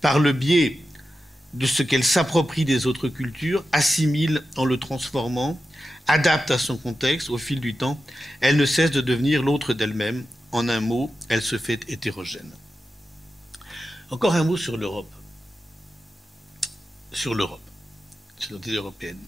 par le biais de ce qu'elle s'approprie des autres cultures, assimile en le transformant, adapte à son contexte au fil du temps. Elle ne cesse de devenir l'autre d'elle-même. En un mot, elle se fait hétérogène. Encore un mot sur l'Europe. Sur l'Europe. Sur l'identité européenne.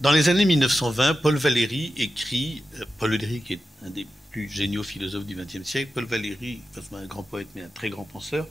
Dans les années 1920, Paul Valéry écrit, euh, Paul Valéry qui est un des plus géniaux philosophes du XXe siècle, Paul Valéry, un grand poète mais un très grand penseur,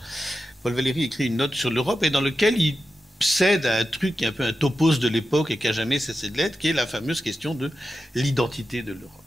Paul Valéry écrit une note sur l'Europe et dans lequel il cède à un truc qui est un peu un topos de l'époque et qui n'a jamais cessé de l'être, qui est la fameuse question de l'identité de l'Europe.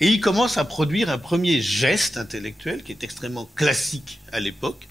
Et il commence à produire un premier geste intellectuel qui est extrêmement classique à l'époque,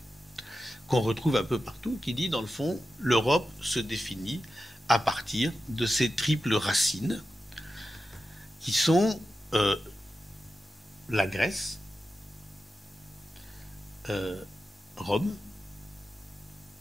qu'on retrouve un peu partout, qui dit dans le fond, l'Europe se définit à partir de ces triples racines qui sont euh, la Grèce, euh, Rome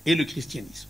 et le christianisme.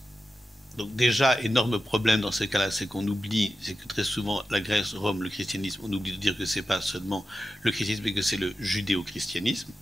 Donc déjà, énorme problème dans ces cas-là, c'est qu'on oublie, c'est que très souvent la Grèce, Rome, le christianisme, on oublie de dire que c'est pas seulement le christianisme, mais que c'est le judéo-christianisme.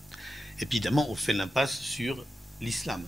Évidemment, on fait l'impasse sur l'islam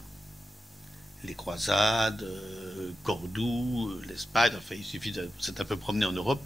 les croisades, euh, Cordoue, euh, l'Espagne, enfin il suffit de s'être un peu promené en Europe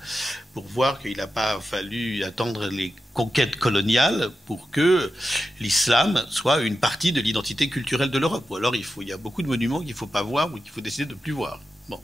pour voir qu'il n'a pas fallu attendre les conquêtes coloniales pour que l'islam soit une partie de l'identité culturelle de l'Europe. Ou alors il, faut, y a beaucoup de monuments qu'il ne faut pas voir ou qu'il faut décider de ne plus voir. Bon.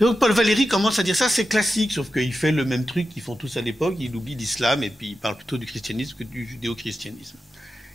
Donc Paul Valéry commence à dire ça, c'est classique, sauf qu'il fait le même truc qu'ils font tous à l'époque, il oublie l'islam et puis il parle plutôt du christianisme que du judéo-christianisme.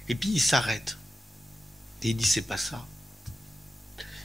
Et puis il s'arrête. Et il dit c'est pas ça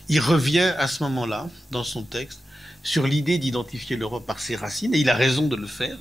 il revient à ce moment-là, dans son texte, sur l'idée d'identifier l'Europe par ses racines, et il a raison de le faire.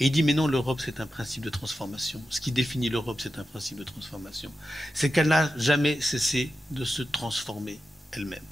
Et il dit, mais non, l'Europe, c'est un principe de transformation. Ce qui définit l'Europe, c'est un principe de transformation. C'est qu'elle n'a jamais cessé de se transformer elle-même.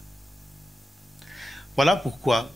Voilà pourquoi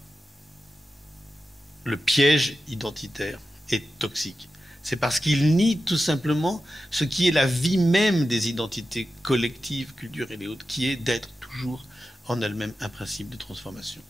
le piège identitaire est toxique. C'est parce qu'il nie tout simplement ce qui est la vie même des identités collectives, culturelles et autres, qui est d'être toujours en elle-même un principe de transformation.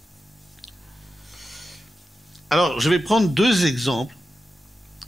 Alors, je vais prendre deux exemples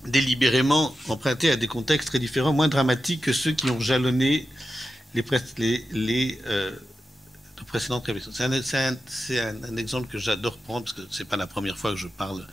délibérément empruntés à des contextes très différents, moins dramatiques que ceux qui ont jalonné les, euh, précédentes révélations. C'est un, exemple que j'adore prendre parce que c'est pas la première fois que je parle,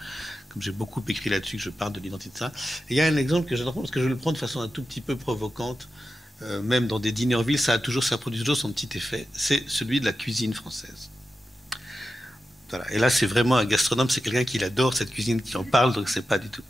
comme j'ai beaucoup écrit là-dessus, que je parle de l'identité de ça. Il y a un exemple que j'adore prendre parce que je le prends de façon un tout petit peu provocante euh, même dans des dîners en ville, ça a toujours, ça produit toujours son petit effet. C'est celui de la cuisine française. Voilà. Et là, c'est vraiment un gastronome, c'est quelqu'un qui adore cette cuisine, qui en parle, donc c'est pas du tout.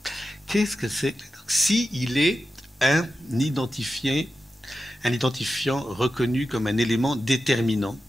Qu'est-ce que c'est Si il est un identifié, un identifiant reconnu comme un élément déterminant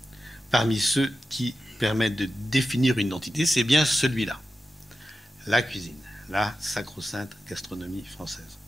parmi ceux qui permettent de définir une identité, c'est bien celui-là, la cuisine, la sacro-sainte gastronomie française.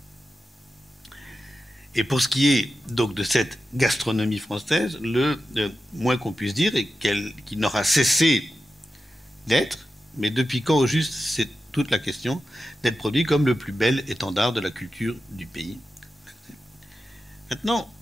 Et pour ce qui est donc de cette gastronomie française, le, moins qu'on puisse dire est qu'elle n'aura cessé d'être, mais depuis quand au juste, c'est toute la question, d'être produit comme le plus bel étendard de la culture du pays. Maintenant,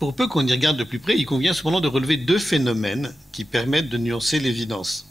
pour peu qu'on y regarde de plus près, il convient cependant de relever deux phénomènes qui permettent de nuancer l'évidence.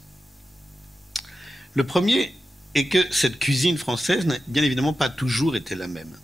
Le premier est que cette cuisine française n'a bien évidemment pas toujours été la même.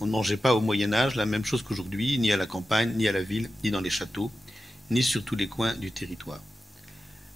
On ne mangeait pas au Moyen Âge la même chose qu'aujourd'hui, ni à la campagne, ni à la ville, ni dans les châteaux, ni sur tous les coins du territoire.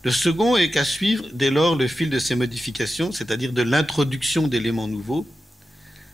Le second est qu'à suivre dès lors le fil de ces modifications, c'est-à-dire de l'introduction d'éléments nouveaux,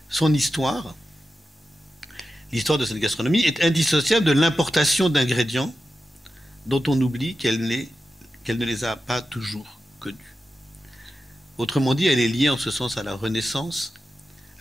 son histoire, l'histoire de cette gastronomie, est indissociable de l'importation d'ingrédients dont on oublie qu'elle ne les a pas toujours connus. Autrement dit, elle est liée en ce sens à la Renaissance,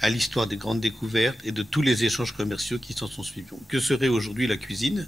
à l'histoire des grandes découvertes et de tous les échanges commerciaux qui s'en sont suivis. Que serait aujourd'hui la cuisine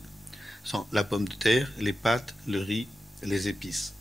sans la pomme de terre, les pâtes, le riz, les épices?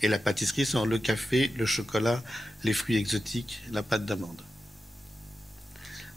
Et la pâtisserie sans le café, le chocolat, les fruits exotiques, la pâte d'amande?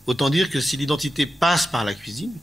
Autant dire que si l'identité passe par la cuisine,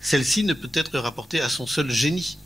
celle-ci ne peut être rapportée à son seul génie.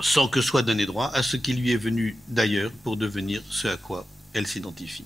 sans que soit donné droit à ce qui lui est venu d'ailleurs pour devenir ce à quoi elle s'identifie.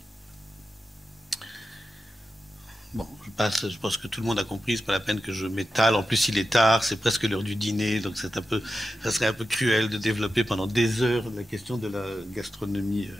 Bon, je je pense que tout le monde a compris, c'est pas la peine que je m'étale. En plus, il est tard, c'est presque l'heure du dîner, donc c'est un peu, ça serait un peu cruel de développer pendant des heures la question de la gastronomie. Euh,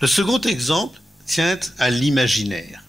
Le second exemple tient à l'imaginaire.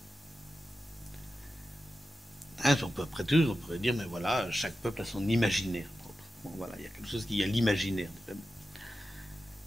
Hein, on peut, après tout, on pourrait dire, mais voilà, chaque peuple a son imaginaire propre. Voilà, il y a quelque chose qui est l'imaginaire.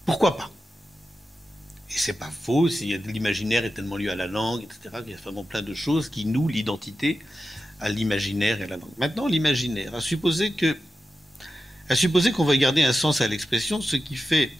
Pourquoi pas? Et c'est pas faux, l'imaginaire est tellement lié à la langue, etc., qu'il y a vraiment plein de choses qui nouent l'identité à l'imaginaire et à la langue. Maintenant, l'imaginaire, à supposer que, supposer qu'on va garder un sens à l'expression, ce qui fait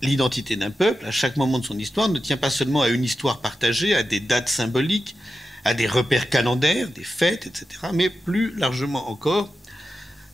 l'identité d'un peuple, à chaque moment de son histoire, ne tient pas seulement à une histoire partagée, à des dates symboliques, à des repères calendaires, des fêtes, etc., mais plus largement encore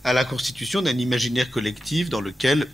à la constitution d'un imaginaire collectif dans lequel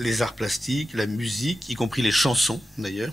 les arts plastiques, la musique, y compris les chansons d'ailleurs,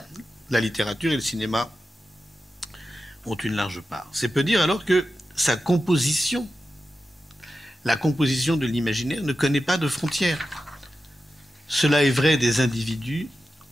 la littérature et le cinéma ont une large part. C'est peu dire alors que sa composition, la composition de l'imaginaire, ne connaît pas de frontières. Cela est vrai des individus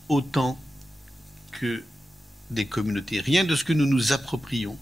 autant que des communautés. Rien de ce que nous nous approprions,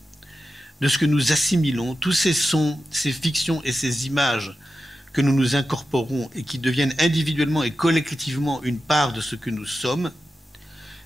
de ce que nous assimilons, tous ces sons, ces fictions et ces images que nous nous incorporons et qui deviennent individuellement et collectivement une part de ce que nous sommes,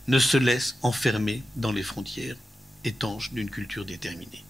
ne se laissent enfermer dans les frontières étanches d'une culture déterminée.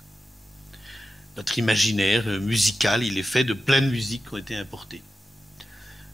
Notre imaginaire musical, il est fait de plein de musiques qui ont été importées,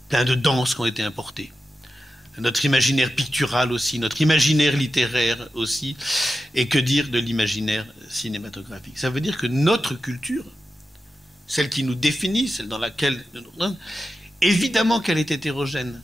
plein de danses qui ont été importées, notre imaginaire pictural aussi, notre imaginaire littéraire aussi, et que dire de l'imaginaire cinématographique? Ça veut dire que notre culture, celle qui nous définit, celle dans laquelle... Évidemment qu'elle est hétérogène.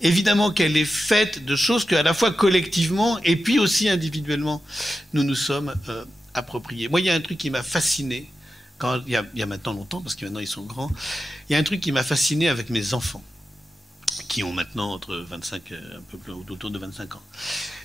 Évidemment qu'elle est faite de choses que, à la fois collectivement et puis aussi individuellement, nous nous sommes euh, appropriés. Moi, il y a un truc qui m'a fasciné, quand, il, y a, il y a maintenant longtemps, parce que maintenant ils sont grands, il y a un truc qui m'a fasciné avec mes enfants qui ont maintenant entre 25, euh, un peu plus autour de 25 ans.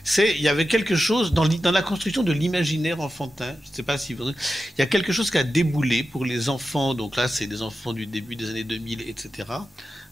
C'est, il y avait quelque chose dans, la construction de l'imaginaire enfantin. Je ne sais pas si vous, il y a quelque chose qui a déboulé pour les enfants. Donc là, c'est des enfants du début des années 2000, etc.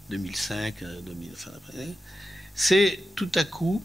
2005, 2000, enfin. C'est tout à coup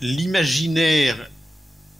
l'imaginaire.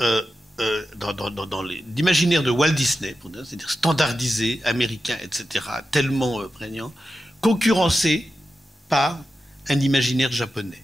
Euh, euh, dans l'imaginaire de Walt Disney, c'est-à-dire standardisé, américain, etc., tellement prégnant, concurrencé par un imaginaire japonais.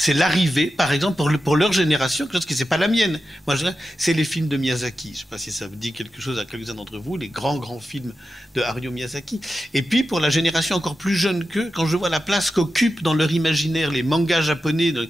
C'est l'arrivée, par exemple, pour, leur génération, quelque chose qui n'est pas la mienne. Moi, c'est les films de Miyazaki. Je ne sais pas si ça vous dit quelque chose à quelques-uns d'entre vous, les grands, grands films de Haruo Miyazaki. Et puis, pour la génération encore plus jeune qu'eux, quand je vois la place qu'occupent dans leur imaginaire les mangas japonais de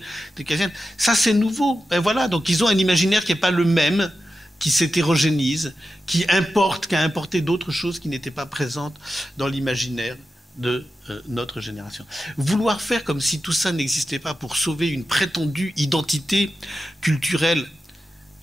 ça c'est nouveau. Ben voilà, donc ils ont un imaginaire qui n'est pas le même qui s'hétérogénise, qui importe, qui a importé d'autres choses qui n'étaient pas présentes dans l'imaginaire de euh, notre génération. Vouloir faire comme si tout ça n'existait pas pour sauver une prétendue identité culturelle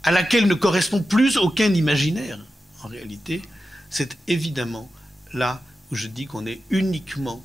à laquelle ne correspond plus aucun imaginaire, en réalité, c'est évidemment là où je dis qu'on est uniquement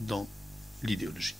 dans l'idéologie.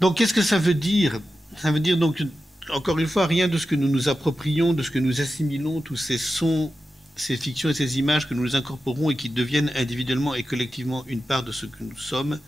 Donc qu'est-ce que ça veut dire? Ça veut dire donc, encore une fois, rien de ce que nous nous approprions, de ce que nous assimilons, tous ces sons ces fictions et ces images que nous incorporons et qui deviennent individuellement et collectivement une part de ce que nous sommes,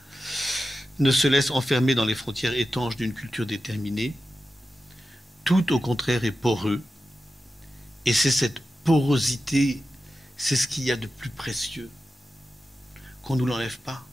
ne se laissent enfermer dans les frontières étanches d'une culture déterminée. Tout au contraire est poreux. Et c'est cette porosité, c'est ce qu'il y a de plus précieux. Qu'on ne nous l'enlève pas.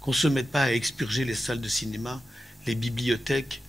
Qu'on ne se mette pas à expurger les salles de cinéma, les bibliothèques,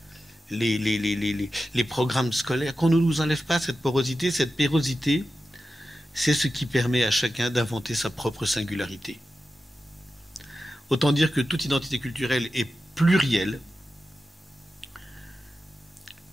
les, les programmes scolaires. Qu'on ne nous enlève pas cette porosité, cette pérosité c'est ce qui permet à chacun d'inventer sa propre singularité. Autant dire que toute identité culturelle est plurielle.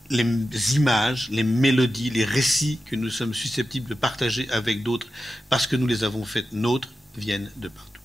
Les images, les mélodies, les récits que nous sommes susceptibles de partager avec d'autres parce que nous les avons faites nôtres viennent de partout.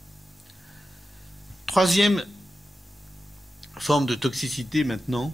Troisième forme de toxicité maintenant,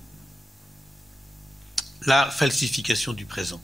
la falsification du présent.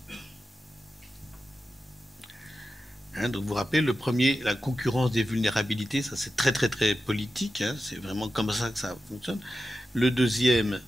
Hein, donc vous vous rappelez, le premier, la concurrence des vulnérabilités, ça c'est très très très politique, hein, c'est vraiment comme ça que ça fonctionne. Le deuxième,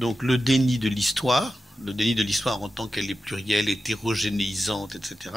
donc le déni de l'histoire, le déni de l'histoire en tant qu'elle est plurielle, hétérogénéisante, etc.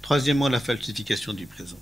Troisièmement, la falsification du présent.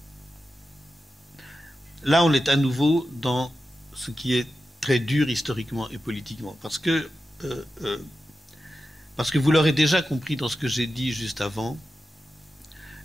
Là, on est à nouveau dans ce qui est très dur historiquement et politiquement, parce que, euh, euh, parce que vous l'aurez déjà compris dans ce que j'ai dit juste avant,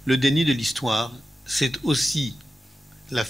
le déni de l'histoire, c'est aussi la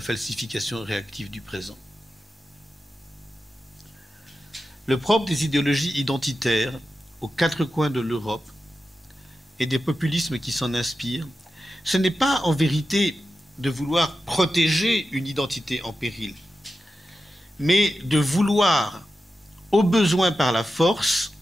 falsification réactive du présent. Le propre des idéologies identitaires aux quatre coins de l'Europe et des populismes qui s'en inspirent, ce n'est pas en vérité de vouloir protéger une identité en péril, mais de vouloir, au besoin par la force,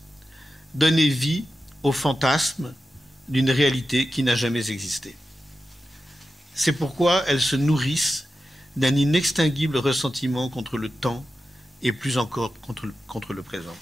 donner vie au fantasme d'une réalité qui n'a jamais existé. C'est pourquoi elles se nourrissent d'un inextinguible ressentiment contre le temps et plus encore contre le, contre le présent.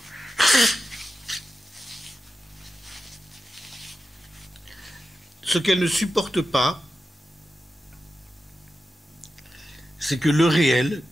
Ce qu'elle ne supporte pas, c'est que le réel,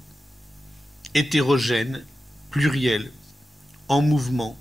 hétérogène, pluriel, en mouvement,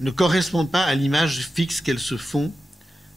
ne corresponde pas à l'image fixe qu'elles se font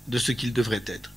de ce qu'il devrait être.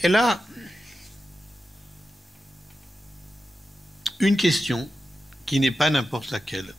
Elle a Une question, qui n'est pas n'importe laquelle,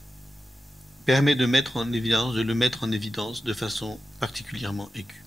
permet de, mettre en évidence, de le mettre en évidence de façon particulièrement aiguë.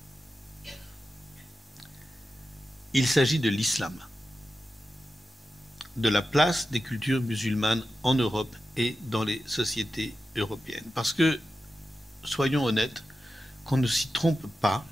Il s'agit de l'islam, de la place des cultures musulmanes en Europe et dans les sociétés européennes. Parce que, soyons honnêtes, qu'on ne s'y trompe pas,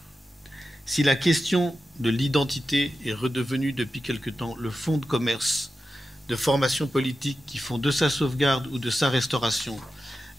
si la question de l'identité est redevenue depuis quelque temps le fond de commerce de formations politiques qui font de sa sauvegarde ou de sa restauration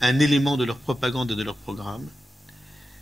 un élément de leur propagande et de leur programme,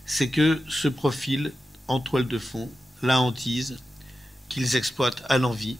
c'est que ce profil en toile de fond la hantise qu'ils exploitent à l'envie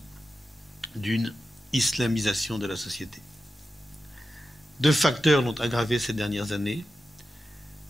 d'une islamisation de la société. Deux facteurs l'ont aggravé ces dernières années.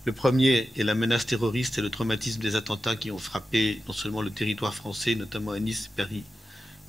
Le premier est la menace terroriste et le traumatisme des attentats qui ont frappé non seulement le territoire français, notamment à Nice, Paris,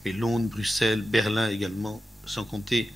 mais Londres, Bruxelles, Berlin également, sans compter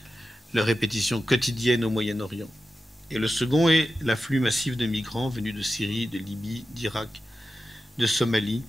leur répétition quotidienne au Moyen-Orient. Et le second est l'afflux massif de migrants venus de Syrie, de Libye, d'Irak, de Somalie,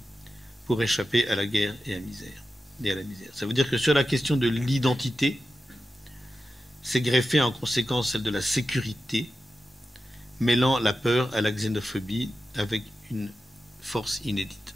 pour échapper à la guerre et à, misère, et à la misère. Ça veut dire que sur la question de l'identité, c'est greffé en conséquence celle de la sécurité, mêlant la peur à la xénophobie avec une force inédite.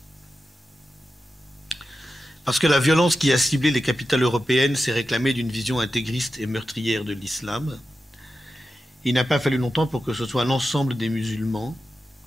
Parce que la violence qui a ciblé les capitales européennes s'est réclamée d'une vision intégriste et meurtrière de l'islam. Il n'a pas fallu longtemps pour que ce soit l'ensemble des musulmans,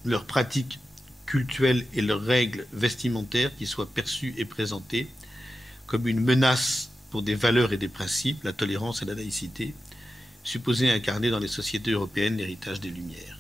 leurs pratiques cultuelles et leurs règles vestimentaires qui soient perçues et présentées comme une menace pour des valeurs et des principes, la tolérance et la laïcité, supposées incarner dans les sociétés européennes l'héritage des Lumières.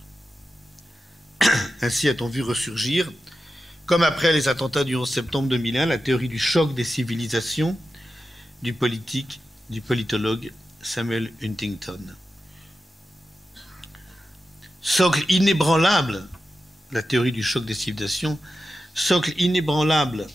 Ainsi a-t-on vu ressurgir comme après les attentats du 11 septembre 2001, la théorie du choc des civilisations du politique, du politologue Samuel Huntington. Socle inébranlable, la théorie du choc des civilisations, socle inébranlable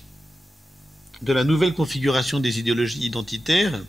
de la nouvelle configuration des idéologies identitaires,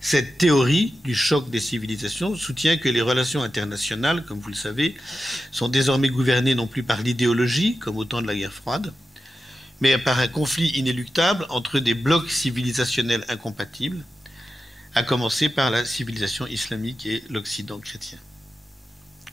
cette théorie du choc des civilisations soutient que les relations internationales, comme vous le savez, sont désormais gouvernées non plus par l'idéologie, comme au temps de la guerre froide, mais par un conflit inéluctable entre des blocs civilisationnels incompatibles, à commencer par la civilisation islamique et l'Occident chrétien.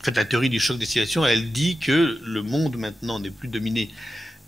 En fait, la théorie du choc des civilisations, elle dit que le monde maintenant n'est plus dominé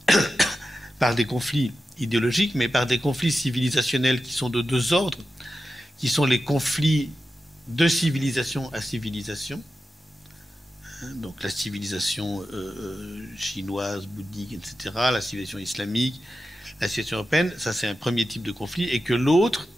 par des conflits idéologiques, mais par des conflits civilisationnels qui sont de deux ordres, qui sont les conflits de civilisation à civilisation. Hein, donc la civilisation euh, euh, chinoise, bouddhique, etc., la civilisation islamique, la civilisation européenne, ça c'est un premier type de conflit, et que l'autre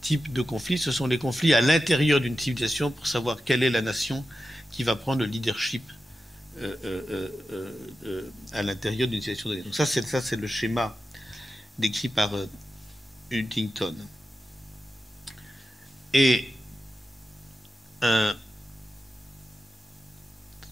type de conflit, ce sont les conflits à l'intérieur d'une civilisation pour savoir quelle est la nation qui va prendre le leadership euh, à l'intérieur d'une civilisation donnée. Donc ça c'est, ça, c'est le schéma décrit par Huntington. Et euh,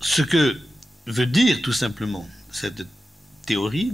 ce que veut dire tout simplement cette théorie,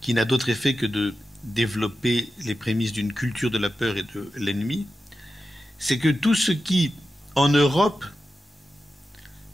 qui n'a d'autre effet que de développer les prémices d'une culture de la peur et de l'ennemi, c'est que tout ce qui, en Europe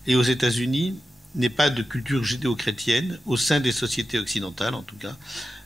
et aux États-Unis, n'est pas de culture judéo-chrétienne, au sein des sociétés occidentales en tout cas,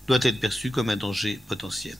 doit être perçu comme un danger potentiel.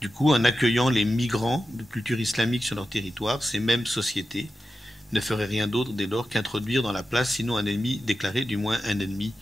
Du coup, en accueillant les migrants de culture islamique sur leur territoire, ces mêmes sociétés ne feraient rien d'autre dès lors qu'introduire dans la place, sinon un ennemi déclaré, du moins un ennemi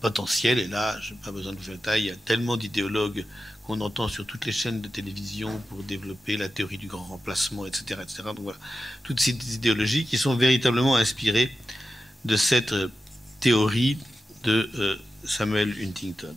potentiel. Et là, je n'ai pas besoin de vous faire taille, il y a tellement d'idéologues qu'on entend sur toutes les chaînes de télévision pour développer la théorie du grand remplacement, etc. etc. Donc voilà, toutes ces idéologies qui sont véritablement inspirées de cette euh, théorie de euh, Samuel Huntington.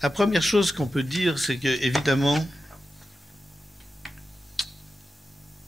La première chose qu'on peut dire, c'est que évidemment,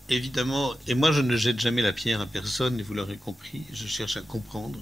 évidemment, et moi je ne jette jamais la pierre à personne, et vous l'aurez compris, je cherche à comprendre.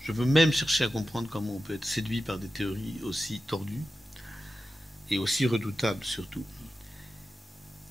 Je veux même chercher à comprendre comment on peut être séduit par des théories aussi tordues et aussi redoutables surtout.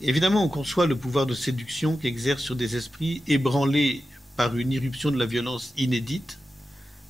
Évidemment, on conçoit le pouvoir de séduction qu'exerce sur des esprits ébranlés par une irruption de la violence inédite,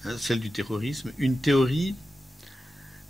hein, celle du terrorisme, une théorie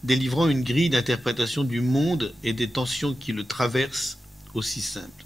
délivrant une grille d'interprétation du monde et des tensions qui le traversent aussi simple.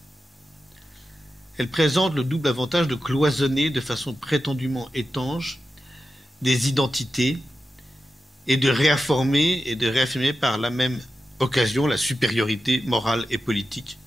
Elle présente le double avantage de cloisonner de façon prétendument étanche des identités et de réaffirmer et de réaffirmer par la même occasion la supériorité morale et politique,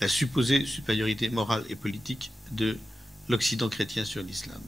la supposée supériorité morale et politique de l'Occident chrétien sur l'islam.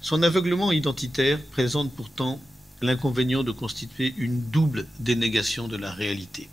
Son aveuglement identitaire présente pourtant l'inconvénient de constituer une double dénégation de la réalité.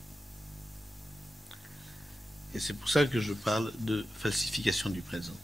Et c'est pour ça que je parle de falsification du présent.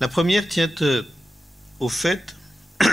La première tient euh, au fait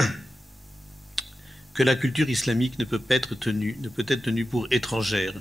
que la culture islamique ne peut être tenue, ne peut être tenue pour étrangère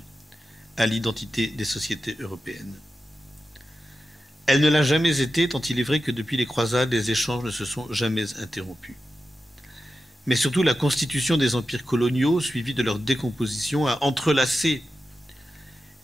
à l'identité des sociétés européennes. Elle ne l'a jamais été, tant il est vrai que depuis les croisades, les échanges ne se sont jamais interrompus mais surtout la constitution des empires coloniaux, suivie de leur décomposition, a entrelacé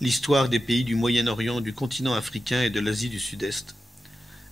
l'histoire des pays du Moyen-Orient, du continent africain et de l'Asie du Sud-Est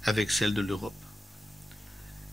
avec celle de l'Europe.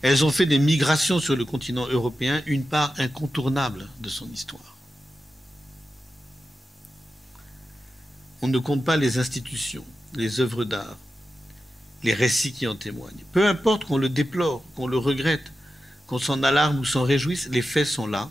Elles ont fait des migrations sur le continent européen une part incontournable de son histoire. On ne compte pas les institutions, les œuvres d'art, les récits qui en témoignent. Peu importe qu'on le déplore, qu'on le regrette, qu'on s'en alarme ou s'en réjouisse, les faits sont là.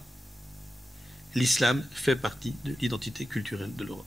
L'islam fait partie de l'identité culturelle de l'Europe.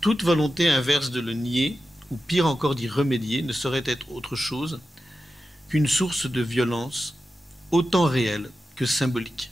Toute volonté inverse de le nier, ou pire encore d'y remédier, ne saurait être autre chose qu'une source de violence autant réelle que symbolique.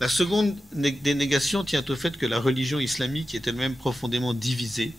La seconde dénégation tient au fait que la religion islamique est elle-même profondément divisée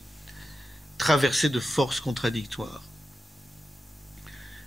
traversée de forces contradictoires.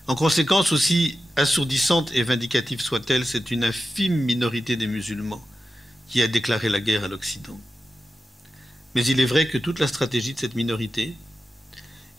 En conséquence, aussi assourdissante et vindicative soit-elle, c'est une infime minorité des musulmans qui a déclaré la guerre à l'Occident. Mais il est vrai que toute la stratégie de cette minorité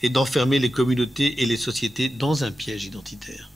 est d'enfermer les communautés et les sociétés dans un piège identitaire,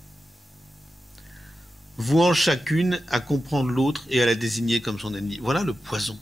vouant chacune à comprendre l'autre et à la désigner comme son ennemi. Voilà le poison.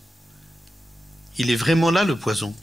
Il est vraiment là le poison.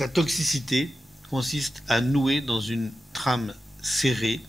Sa toxicité consiste à nouer dans une trame serrée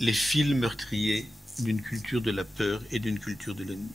les fils meurtriers d'une culture de la peur et d'une culture de l'ennemi.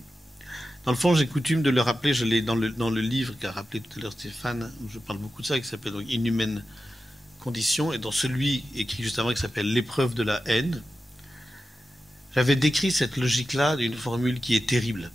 Dans le fond, j'ai coutume de le rappeler, je l'ai dans le, dans le livre qu'a rappelé tout à l'heure Stéphane, où je parle beaucoup de ça, qui s'appelle donc Inhumaine Condition, et dans celui écrit juste avant qui s'appelle L'épreuve de la haine, j'avais décrit cette logique-là d'une formule qui est terrible.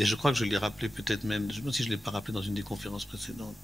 Et je crois que je l'ai rappelé peut-être même, je ne sais pas si je ne l'ai pas rappelé dans une des conférences précédentes.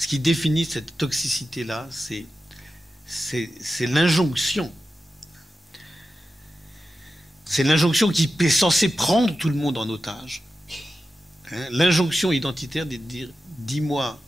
Ce qui définit cette toxicité-là, c'est, l'injonction. C'est l'injonction qui est censée prendre tout le monde en otage. Hein, l'injonction identitaire de dire dis-moi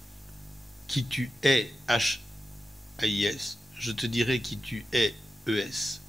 qui tu es, H-A-I-S, je te dirai qui tu es, E-S.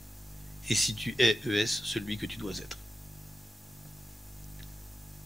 Et si tu es ES, celui que tu dois être.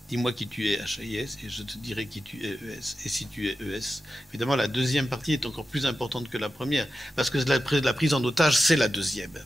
Dis-moi qui tu es, HIS, et je te dirai qui tu es, ES. Et si tu es ES, évidemment, la deuxième partie est encore plus importante que la première, parce que la, prise en otage, c'est la deuxième.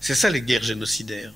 C'est ça les guerres génocidaires.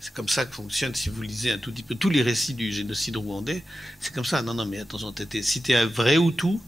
C'est comme ça que fonctionne, si vous lisez un tout petit peu tous les récits du génocide rwandais, c'est comme ça. Non, non, mais attention, si tu es un vrai Hutu,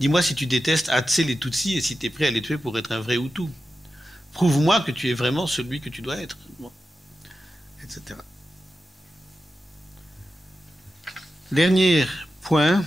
dis-moi si tu détestes Hatse les Tutsis et si tu es prêt à les tuer pour être un vrai Hutu Prouve-moi que tu es vraiment celui que tu dois être, etc. Dernier point,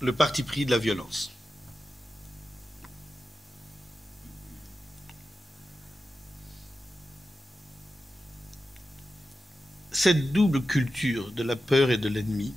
le parti pris de la violence. Cette double culture de la peur et de l'ennemi,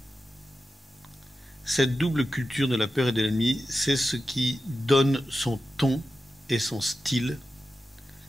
cette double culture de la peur et de l'ennemi, c'est ce qui donne son ton et son style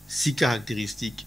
si caractéristique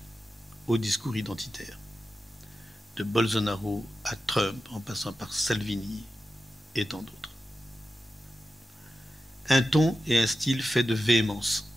au discours identitaire, de Bolsonaro à Trump en passant par Salvini et tant d'autres. Un ton et un style fait de véhémence,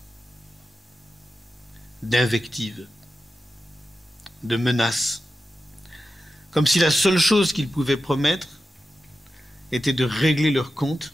d'invective, de menace, comme si la seule chose qu'ils pouvaient promettre était de régler leur compte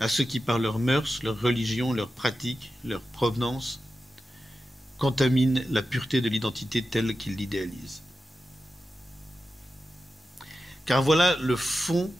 à ceux qui, par leurs mœurs, leur religion, leurs pratiques, leur provenance, contaminent la pureté de l'identité telle qu'ils l'idéalisent. Car voilà le fond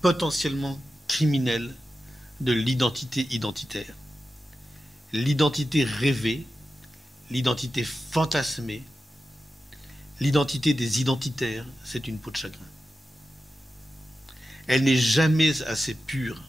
potentiellement criminel de l'identité identitaire. L'identité rêvée, l'identité fantasmée, l'identité des identitaires, c'est une peau de chagrin. Elle n'est jamais assez pure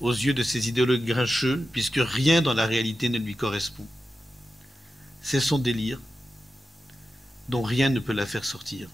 aux yeux de ces idéologues grincheux, puisque rien dans la réalité ne lui correspond. C'est son délire, dont rien ne peut la faire sortir.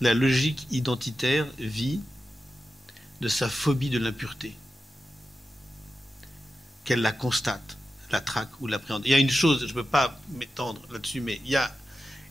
La logique identitaire vit de sa phobie de l'impureté qu'elle la constate, la traque ou l'appréhende. Il y a une chose, je ne peux pas m'étendre là-dessus, mais il y, a,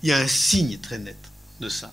il y a un signe très net de ça,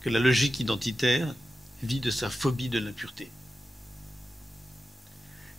que la logique identitaire vit de sa phobie de l'impureté.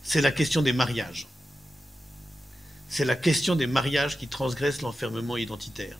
C'est la question des mariages. C'est la question des mariages qui transgressent l'enfermement identitaire.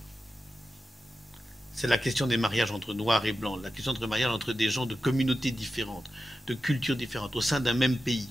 C'est la question des mariages entre noirs et blancs, la question des mariages entre des gens de communautés différentes, de cultures différentes, au sein d'un même pays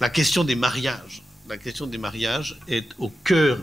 la question des mariages. La question des mariages est au cœur.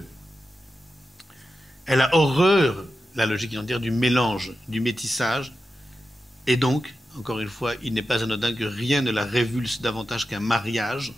Elle a horreur, la logique dire, du mélange, du métissage. Et donc, encore une fois, il n'est pas anodin que rien ne la révulse davantage qu'un mariage,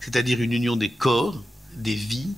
c'est-à-dire une union des corps, des vies,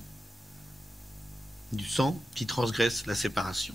du sang, qui transgresse la séparation.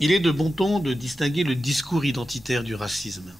Il est de bon ton de distinguer le discours identitaire du racisme.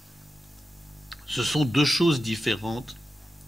Ce sont deux choses différentes,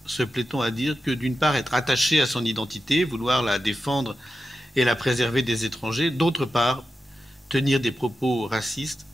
se plaît-on à dire que d'une part être attaché à son identité, vouloir la défendre et la préserver des étrangers, d'autre part tenir des propos racistes,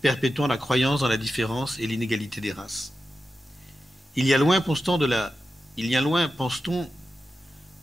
perpétuant la croyance dans la différence et l'inégalité des races. Il y a loin, pense-t-on, de la, il y a loin, pense-t-on,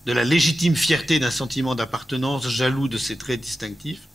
de la légitime fierté d'un sentiment d'appartenance jaloux de ses traits distinctifs,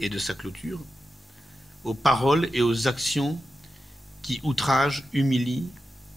et de sa clôture, aux paroles et aux actions qui outragent, humilient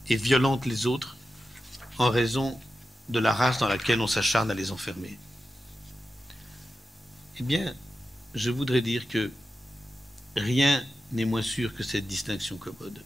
et violentent les autres en raison de la race dans laquelle on s'acharne à les enfermer. Eh bien, je voudrais dire que rien n'est moins sûr que cette distinction commode.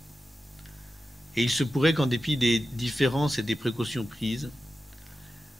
Et il se pourrait qu'en dépit des différences et des précautions prises,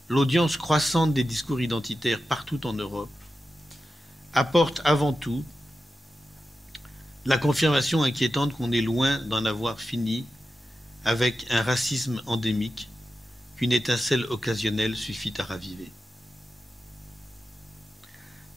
l'audience croissante des discours identitaires partout en Europe apporte avant tout la confirmation inquiétante qu'on est loin d'en avoir fini avec un racisme endémique qu'une étincelle occasionnelle suffit à raviver.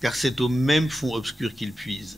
Car c'est au même fond obscur qu'il puise.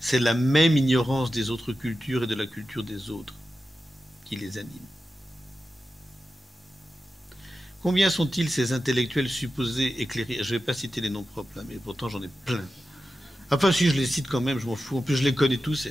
C'est la même ignorance des autres cultures et de la culture des autres qui les anime. Combien sont-ils ces intellectuels supposés éclairés? Je ne vais pas citer les noms propres là, mais pourtant j'en ai plein. Enfin, si je les cite quand même, je m'en fous. En plus, je les connais tous.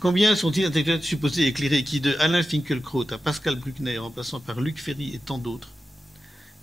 Combien sont-ils intellectuels supposés éclairés qui, de Alain Finkielkraut à Pascal Bruckner, en passant par Luc Ferry et tant d'autres,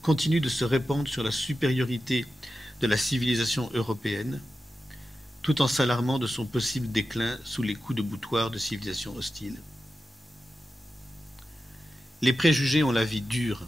continuent de se répandre sur la supériorité de la civilisation européenne, tout en s'alarmant de son possible déclin sous les coups de boutoir de civilisations hostiles Les préjugés ont la vie dure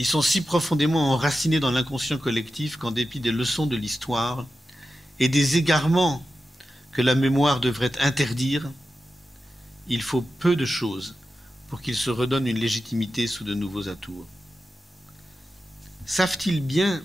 ils sont si profondément enracinés dans l'inconscient collectif qu'en dépit des leçons de l'histoire et des égarements que la mémoire devrait interdire, il faut peu de choses pour qu'ils se redonnent une légitimité sous de nouveaux atours. Savent-ils bien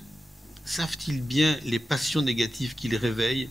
savent-ils bien les passions négatives qu'ils réveillent,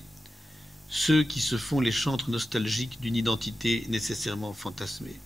ceux qui se font les chantres nostalgiques d'une identité nécessairement fantasmée.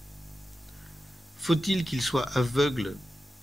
Faut-il qu'ils soient aveugles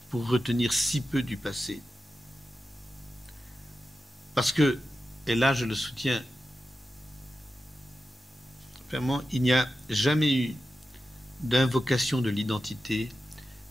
pour retenir si peu du passé? Parce que, et là je le soutiens, vraiment, il n'y a jamais eu d'invocation de l'identité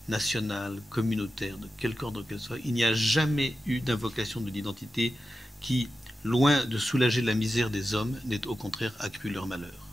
nationale, communautaire, de quelque ordre qu'elle soit, il n'y a jamais eu d'invocation de l'identité qui, loin de soulager la misère des hommes, n'ait au contraire accru leur malheur.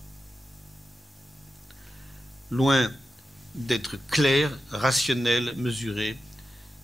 Loin d'être clair, rationnel, mesuré,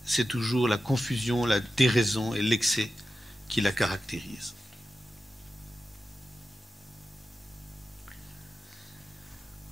c'est toujours la confusion, la déraison et l'excès qui la caractérisent.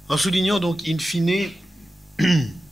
En soulignant donc, in fine,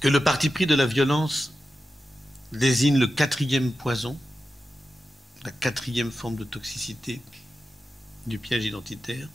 que le parti pris de la violence désigne le quatrième poison, la quatrième forme de toxicité du piège identitaire.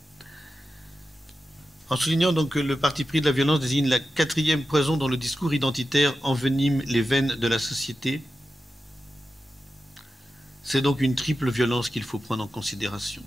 En soulignant donc que le parti pris de la violence désigne la quatrième poison dont le discours identitaire envenime les veines de la société, c'est donc une triple violence qu'il faut prendre en considération.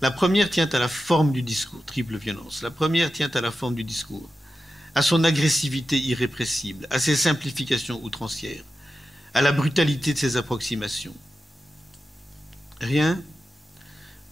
La première tient à la forme du discours, triple violence. La première tient à la forme du discours à son agressivité irrépressible, à ses simplifications outrancières, à la brutalité de ses approximations. Rien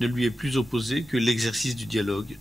ne lui est plus opposé que l'exercice du dialogue,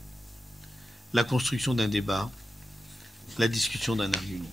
la construction d'un débat, la discussion d'un argument.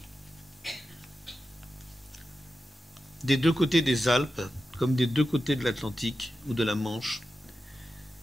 Des deux côtés des Alpes, comme des deux côtés de l'Atlantique ou de la Manche,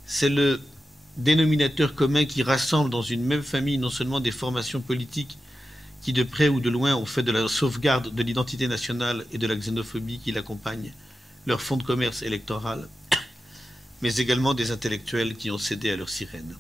c'est le dénominateur commun qui rassemble dans une même famille non seulement des formations politiques qui de près ou de loin ont fait de la sauvegarde de l'identité nationale et de la xénophobie qui l'accompagnent leur fonds de commerce électoral, mais également des intellectuels qui ont cédé à leur sirène.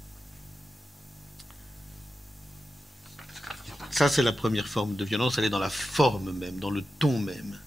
Ça, c'est la première forme de violence, elle est dans la forme même, dans le ton même,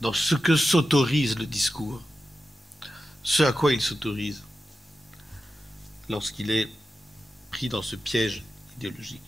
dans ce que s'autorise le discours, ce à quoi il s'autorise lorsqu'il est pris dans ce piège idéologique.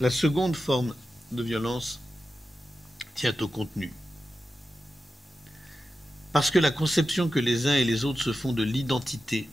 La seconde forme de violence tient au contenu. Parce que la conception que les uns et les autres se font de l'identité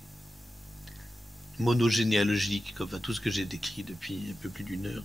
monogénéalogique, comme tout ce que j'ai décrit depuis un peu plus d'une heure,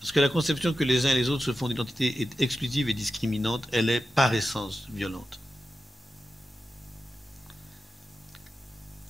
parce que la conception que les uns et les autres se font d'identité est exclusive et discriminante, elle est par essence violente.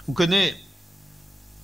On connaît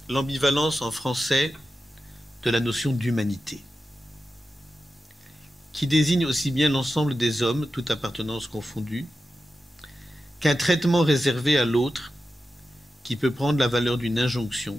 l'ambivalence en français de la notion d'humanité, qui désigne aussi bien l'ensemble des hommes, toute appartenance confondue, qu'un traitement réservé à l'autre qui peut prendre la valeur d'une injonction,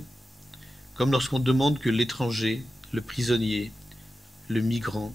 comme lorsqu'on demande que l'étranger, le prisonnier, le migrant,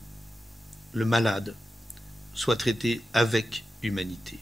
le malade soient traités avec humanité.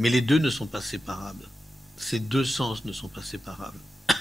Mais les deux ne sont pas séparables. Ces deux sens ne sont pas séparables.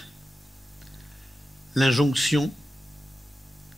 L'injonction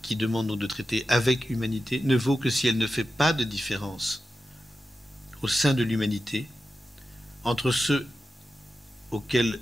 qui demande de traiter avec humanité ne vaut que si elle ne fait pas de différence au sein de l'humanité entre ceux auxquels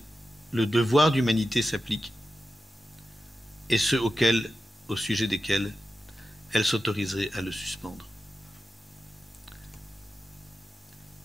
le devoir d'humanité s'applique et ceux auxquels, au sujet desquels elle s'autoriserait à le suspendre.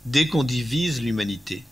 Dès qu'on divise l'humanité,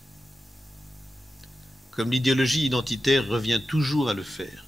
comme l'idéologie identitaire revient toujours à le faire,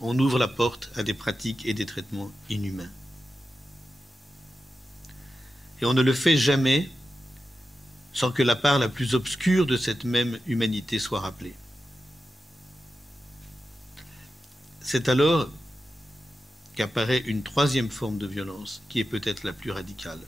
on ouvre la porte à des pratiques et des traitements inhumains. Et on ne le fait jamais sans que la part la plus obscure de cette même humanité soit rappelée. C'est alors qu'apparaît une troisième forme de violence qui est peut-être la plus radicale.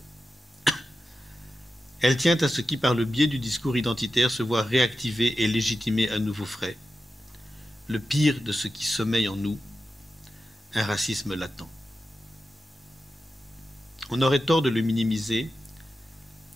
Elle tient à ce qui, par le biais du discours identitaire, se voit réactiver et légitimer à nouveau frais le pire de ce qui sommeille en nous, un racisme latent. On aurait tort de le minimiser,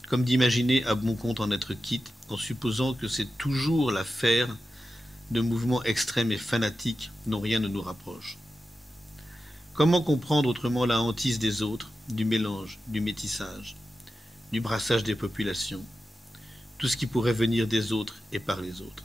comme d'imaginer à bon compte en être quitte, en supposant que c'est toujours l'affaire de mouvements extrêmes et fanatiques dont rien ne nous rapproche. Comment comprendre autrement la hantise des autres, du mélange, du métissage? Du brassage des populations, tout ce qui pourrait venir des autres et par les autres.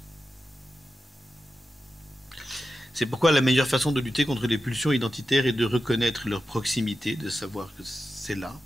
C'est pourquoi la meilleure façon de lutter contre les pulsions identitaires est de reconnaître leur proximité, de savoir que c'est là,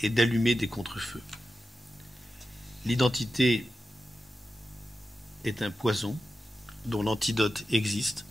et d'allumer des contrefeux. L'identité est un poison dont l'antidote existe.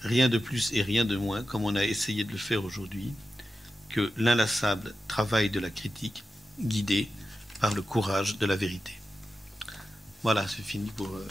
Rien de plus et rien de moins, comme on a essayé de le faire aujourd'hui, que l'inlassable travail de la critique guidé par le courage de la vérité. Voilà, c'est fini pour euh,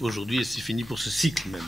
aujourd'hui et c'est fini pour ce cycle même.